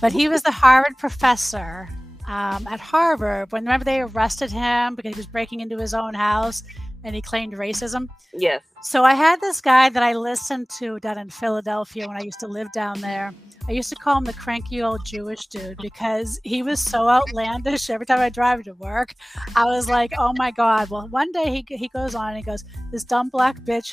but he was the Harvard professor um, at Harvard. When remember they arrested him because he was breaking into his own house and he claimed racism. yes So I had this guy that I listened to down in Philadelphia when I used to live down there. I used to call him the cranky old Jewish dude because he was so outlandish. Every time I drive to work, I was like, "Oh my god!" Well, one day he he goes on and he goes, "This dumb black bitch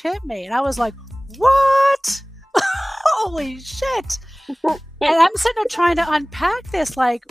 hit me," and I was like, "What? Holy shit!" And I'm sitting there trying to unpack this. Like,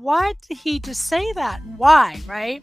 why did he just say that? Why? Right?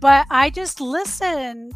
But I just listened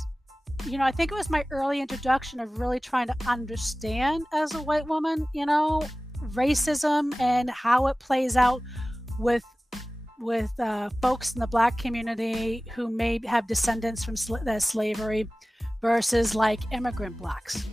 you know, I think it was my early introduction of really trying to understand as a white woman, you know, racism and how it plays out with with uh, folks in the black community who may have descendants from sl- uh, slavery versus like immigrant blacks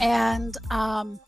and um,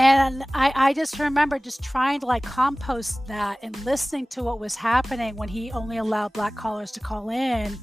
and I, I just remember just trying to like compost that and listening to what was happening when he only allowed black callers to call in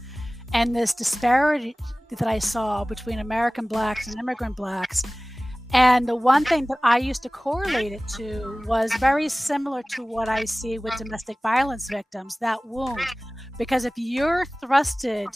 and this disparity that I saw between American blacks and immigrant blacks. And the one thing that I used to correlate it to was very similar to what I see with domestic violence victims that wound. Because if you're thrusted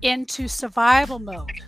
into survival mode,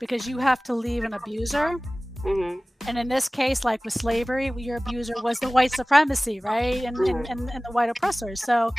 because you have to leave an abuser. Mm-hmm. And in this case, like with slavery, your abuser was the white supremacy, right? And, mm-hmm. and, and, and the white oppressors. So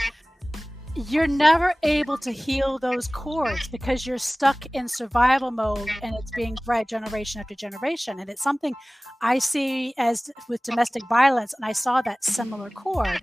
you're never able to heal those cords because you're stuck in survival mode and it's being bred generation after generation. And it's something I see as with domestic violence, and I saw that similar cord.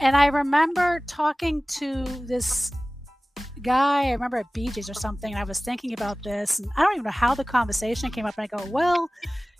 And I remember talking to this guy, I remember at Beaches or something, and I was thinking about this, and I don't even know how the conversation came up. And I go, well,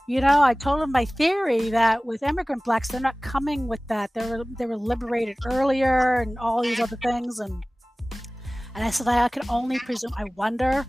you know, I told him my theory that with immigrant blacks, they're not coming with that. They were they were liberated earlier, and all these other things, and and I said I can only presume. I wonder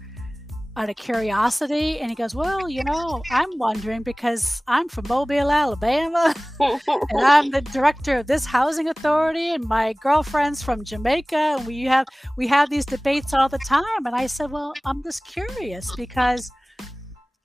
out of curiosity. And he goes, Well, you know, I'm wondering because I'm from Mobile, Alabama, and I'm the director of this housing authority, and my girlfriend's from Jamaica, and we have we have these debates all the time. And I said, Well, I'm just curious because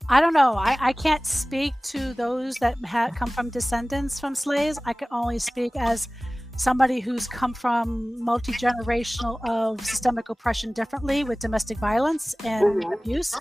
I don't know. I, I can't speak to those that come from descendants from slaves. I can only speak as somebody who's come from multi-generational of systemic oppression differently with domestic violence and mm-hmm. abuse.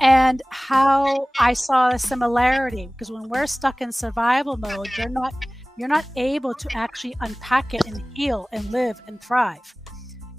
And how i saw a similarity because when we're stuck in survival mode you're not you're not able to actually unpack it and heal and live and thrive.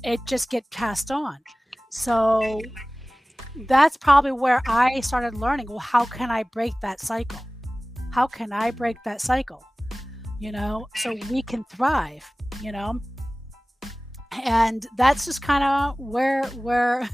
It just gets passed on. So that's probably where i started learning well how can i break that cycle? How can i break that cycle you know, so we can thrive, you know. And that's just kind of where where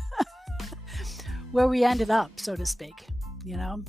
where we ended up, so to speak, you know.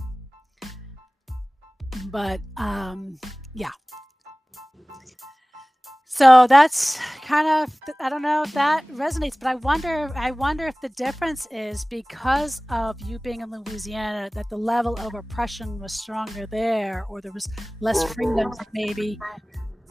But um yeah, so that's kind of i don't know if that resonates but i wonder i wonder if the difference is because of you being in louisiana that the level of oppression was stronger there or there was less freedom maybe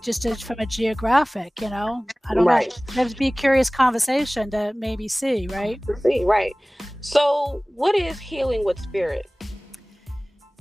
just from a geographic you know? I don't right. know. That would be a curious conversation to maybe see right? See right. So what is healing with spirit?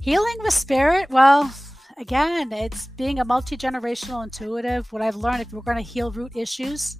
Healing with spirit? Well again, it's being a multi generational intuitive. What I've learned, if we're going to heal root issues,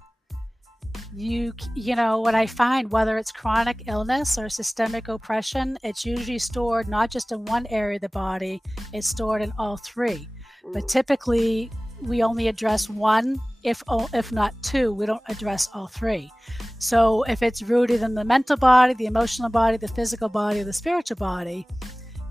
you you know what I find, whether it's chronic illness or systemic oppression, it's usually stored not just in one area of the body; it's stored in all three. But mm. typically, we only address one, if if not two. We don't address all three. So if it's rooted in the mental body, the emotional body, the physical body, or the spiritual body,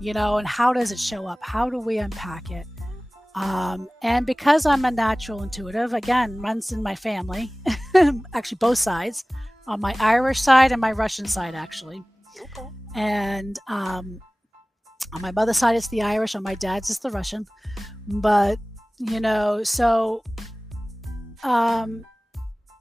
you know, and how does it show up? How do we unpack it? Um, and because I'm a natural intuitive, again, runs in my family, actually both sides, on my Irish side and my Russian side, actually. Okay. And um, on my mother's side, it's the Irish. On my dad's, it's the Russian. But you know, so um,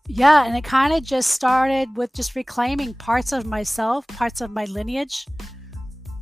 yeah, and it kind of just started with just reclaiming parts of myself, parts of my lineage,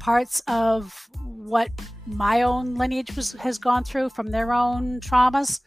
parts of what my own lineage was, has gone through from their own traumas.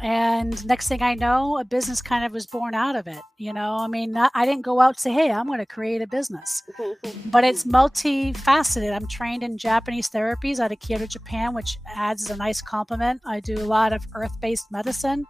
And next thing I know, a business kind of was born out of it. You know, I mean, I didn't go out and say, hey, I'm going to create a business. but it's multifaceted. I'm trained in Japanese therapies out of Kyoto, Japan, which adds a nice complement. I do a lot of earth based medicine.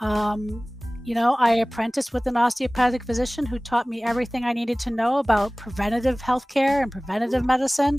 Um, you know, I apprenticed with an osteopathic physician who taught me everything I needed to know about preventative healthcare and preventative medicine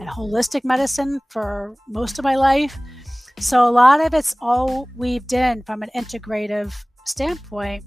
and holistic medicine for most of my life. So a lot of it's all weaved in from an integrative standpoint.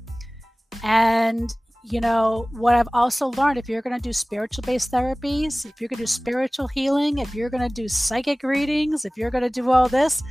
And you know, what I've also learned if you're going to do spiritual based therapies, if you're going to do spiritual healing, if you're going to do psychic readings, if you're going to do all this,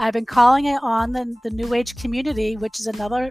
I've been calling it on the, the New Age community, which is another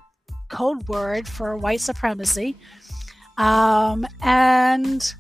code word for white supremacy. Um, and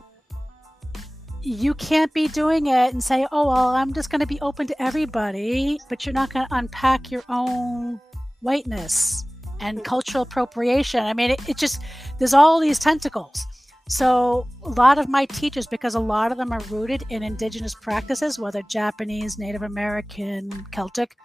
you can't be doing it and say, oh, well, I'm just going to be open to everybody, but you're not going to unpack your own whiteness and cultural appropriation. I mean, it, it just, there's all these tentacles. So, a lot of my teachers, because a lot of them are rooted in indigenous practices, whether Japanese, Native American, Celtic,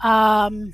um,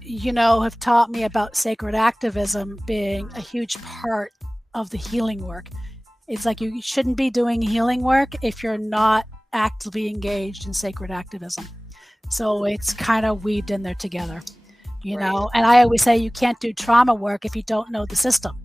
you know, have taught me about sacred activism being a huge part of the healing work. It's like you shouldn't be doing healing work if you're not actively engaged in sacred activism. So it's kind of weaved in there together, you Right. know. And I always say you can't do trauma work if you don't know the system.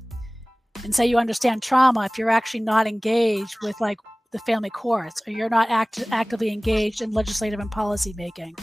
And say you understand trauma if you're actually not engaged with like the family courts or you're not act- actively engaged in legislative and policy making.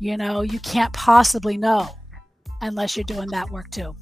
You know, you can't possibly know unless you're doing that work too.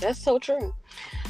That's so true.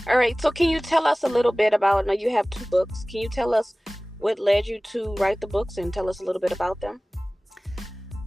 All right. So, can you tell us a little bit about? Now, you have two books. Can you tell us what led you to write the books and tell us a little bit about them?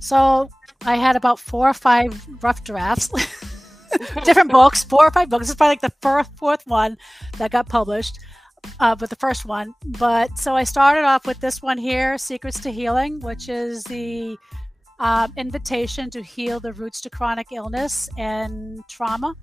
So I had about four or five rough drafts, different books, four or five books. Is probably like the first, fourth one that got published, uh, but the first one. But so I started off with this one here, Secrets to Healing, which is the um, invitation to heal the roots to chronic illness and trauma.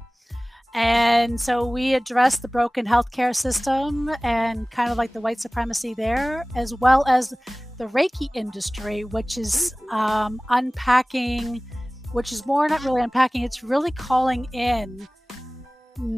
And so we address the broken healthcare system and kind of like the white supremacy there, as well as the Reiki industry, which is um, unpacking, which is more not really unpacking, it's really calling in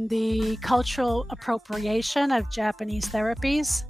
the cultural appropriation of Japanese therapies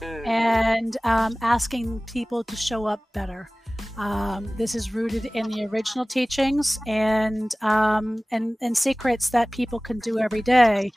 Mm. and um, asking people to show up better. Um, this is rooted in the original teachings and, um, and and secrets that people can do every day,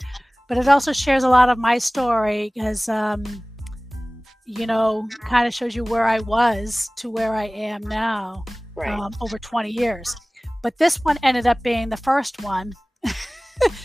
but it also shares a lot of my story because um, you know kind of shows you where I was to where I am now right. um, over 20 years. But this one ended up being the first one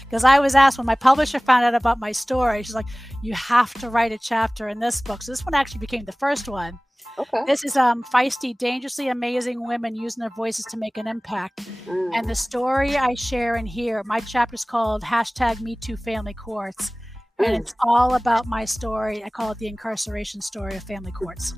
because I was asked when my publisher found out about my story, she's like, "You have to write a chapter in this book." So this one actually became the first one. Okay. This is um, feisty, dangerously amazing women using their voices to make an impact. Mm. And the story I share in here, my chapter is called hashtag Me Too Family Courts. And Mm. it's all about my story. I call it the incarceration story of family courts.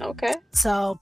okay. So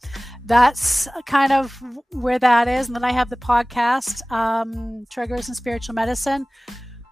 that's kind of where that is. And then I have the podcast, um, Triggers and Spiritual Medicine,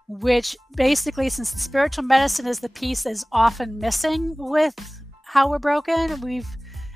which basically, since the spiritual medicine is the piece that is often missing with how we're broken, we've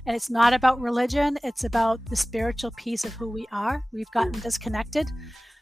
and it's not about religion, it's about the spiritual piece of who we are. We've gotten disconnected.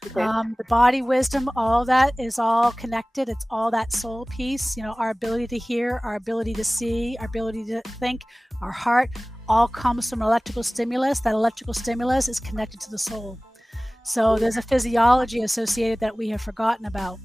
Okay. Um, the body wisdom, all that is all connected. It's all that soul piece. You know, our ability to hear, our ability to see, our ability to think, our heart, all comes from electrical stimulus. That electrical stimulus is connected to the soul. So there's a physiology associated that we have forgotten about,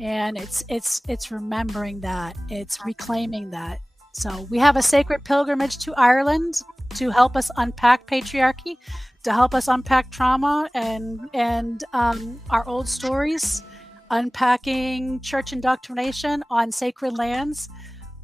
and it's it's it's remembering that. It's reclaiming that. So we have a sacred pilgrimage to Ireland to help us unpack patriarchy, to help us unpack trauma and and um, our old stories, unpacking church indoctrination on sacred lands.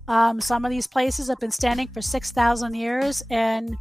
Um, some of these places have been standing for six thousand years, and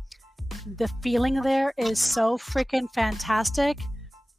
the feeling there is so freaking fantastic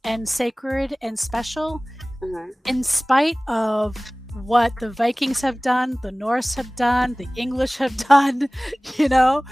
and sacred and special Mhm. in spite of what the Vikings have done, the Norse have done, the English have done, you know,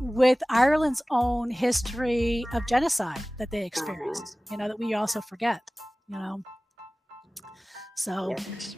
with Ireland's own history of genocide that they experienced, you know, that we also forget, you know. So, Yes.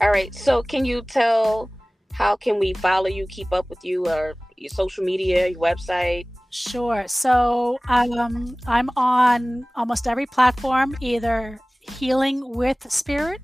All right. So, can you tell how can we follow you, keep up with you, or your social media, your website? Sure. So um, I'm on almost every platform, either healing with spirit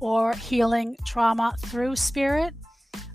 or healing trauma through spirit.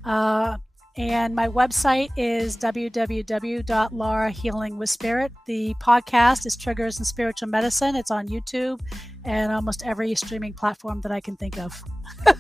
Uh, and my website is www.laurahealingwithspirit. The podcast is Triggers and Spiritual Medicine. It's on YouTube and almost every streaming platform that I can think of.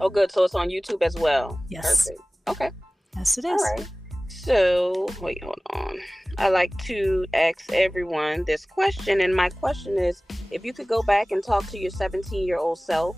Oh, good. So it's on YouTube as well. Yes. Perfect. Okay. Yes, it All is. right. So, wait, hold on. I like to ask everyone this question, and my question is: If you could go back and talk to your 17-year-old self,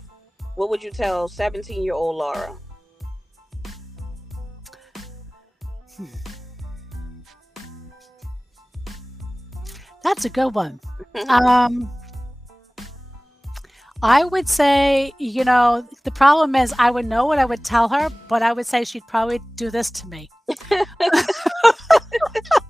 what would you tell 17-year-old Laura? That's a good one. um, I would say, you know, the problem is I would know what I would tell her, but I would say she'd probably do this to me.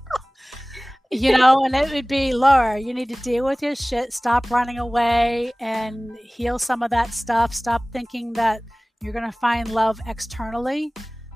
you know, and it would be Laura, you need to deal with your shit, stop running away and heal some of that stuff. Stop thinking that you're going to find love externally.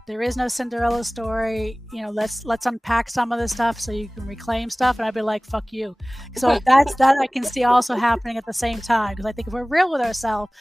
There is no Cinderella story. You know, let's let's unpack some of the stuff so you can reclaim stuff. And I'd be like, "Fuck you." So that's that I can see also happening at the same time because I think if we're real with ourselves,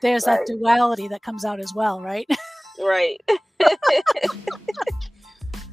there's right. that duality that comes out as well, right? Right.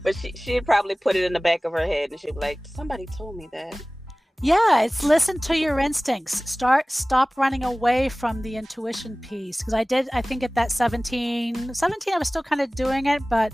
but she she'd probably put it in the back of her head and she'd be like, "Somebody told me that." Yeah, it's listen to your instincts. Start stop running away from the intuition piece because I did I think at that 17 17 I was still kind of doing it, but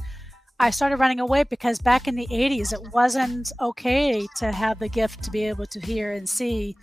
I started running away because back in the 80s it wasn't okay to have the gift to be able to hear and see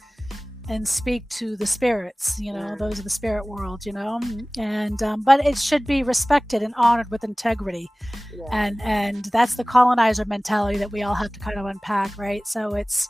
and speak to the spirits, you know, those of the spirit world, you know. And um, but it should be respected and honored with integrity. Yeah. And and that's the colonizer mentality that we all have to kind of unpack, right? So it's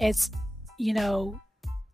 it's you know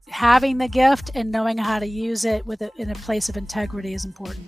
having the gift and knowing how to use it with it in a place of integrity is important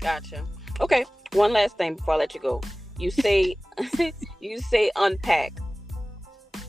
gotcha okay one last thing before i let you go you say you say unpack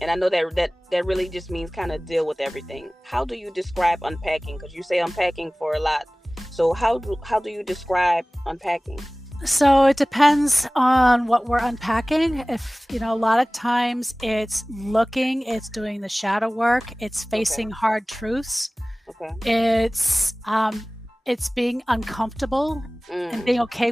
and i know that that that really just means kind of deal with everything how do you describe unpacking because you say unpacking for a lot so how do how do you describe unpacking so it depends on what we're unpacking. If, you know, a lot of times it's looking, it's doing the shadow work, it's facing okay. hard truths. Okay. It's um it's being uncomfortable mm. and being okay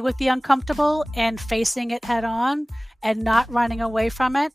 with the uncomfortable and facing it head on and not running away from it.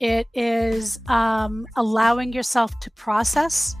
It is um, allowing yourself to process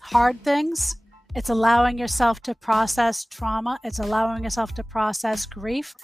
hard things it's allowing yourself to process trauma. It's allowing yourself to process grief.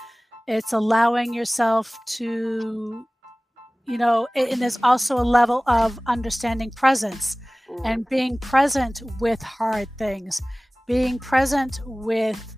It's allowing yourself to, you know, and there's also a level of understanding presence and being present with hard things, being present with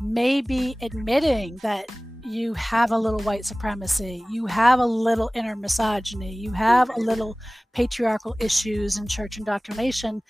maybe admitting that you have a little white supremacy, you have a little inner misogyny, you have a little patriarchal issues in church indoctrination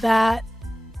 that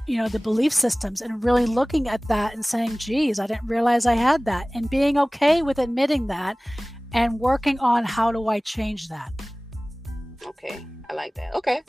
you know the belief systems and really looking at that and saying geez i didn't realize i had that and being okay with admitting that and working on how do i change that. Okay i like that. Okay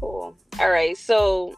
cool. All right so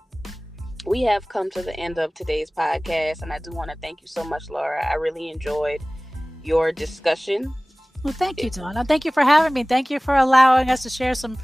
we have come to the end of today's podcast and i do want to thank you so much laura i really enjoyed your discussion well thank you donna thank you for having me thank you for allowing us to share some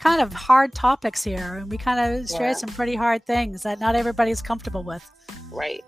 kind of hard topics here, and we kind of shared yeah. some pretty hard things that not everybody's comfortable with. Right.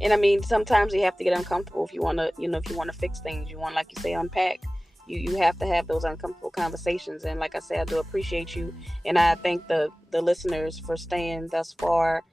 And I mean, sometimes you have to get uncomfortable if you want to, you know, if you want to fix things, you want, like you say, unpack. You you have to have those uncomfortable conversations. And like I said, I do appreciate you, and I thank the the listeners for staying thus far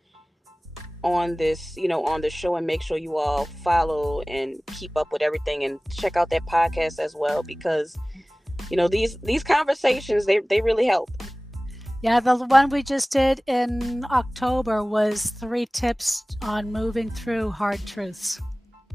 on this, you know, on the show and make sure you all follow and keep up with everything and check out that podcast as well because you know these these conversations they they really help. Yeah the one we just did in october was three tips on moving through hard truths.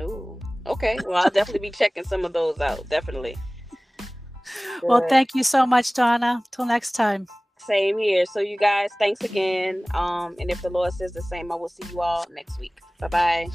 Ooh, okay. Well i'll definitely be checking some of those out definitely well thank you so much donna. Till next time. Same here. So you guys thanks again. Um and if the lord says the same i will see you all next week. Bye bye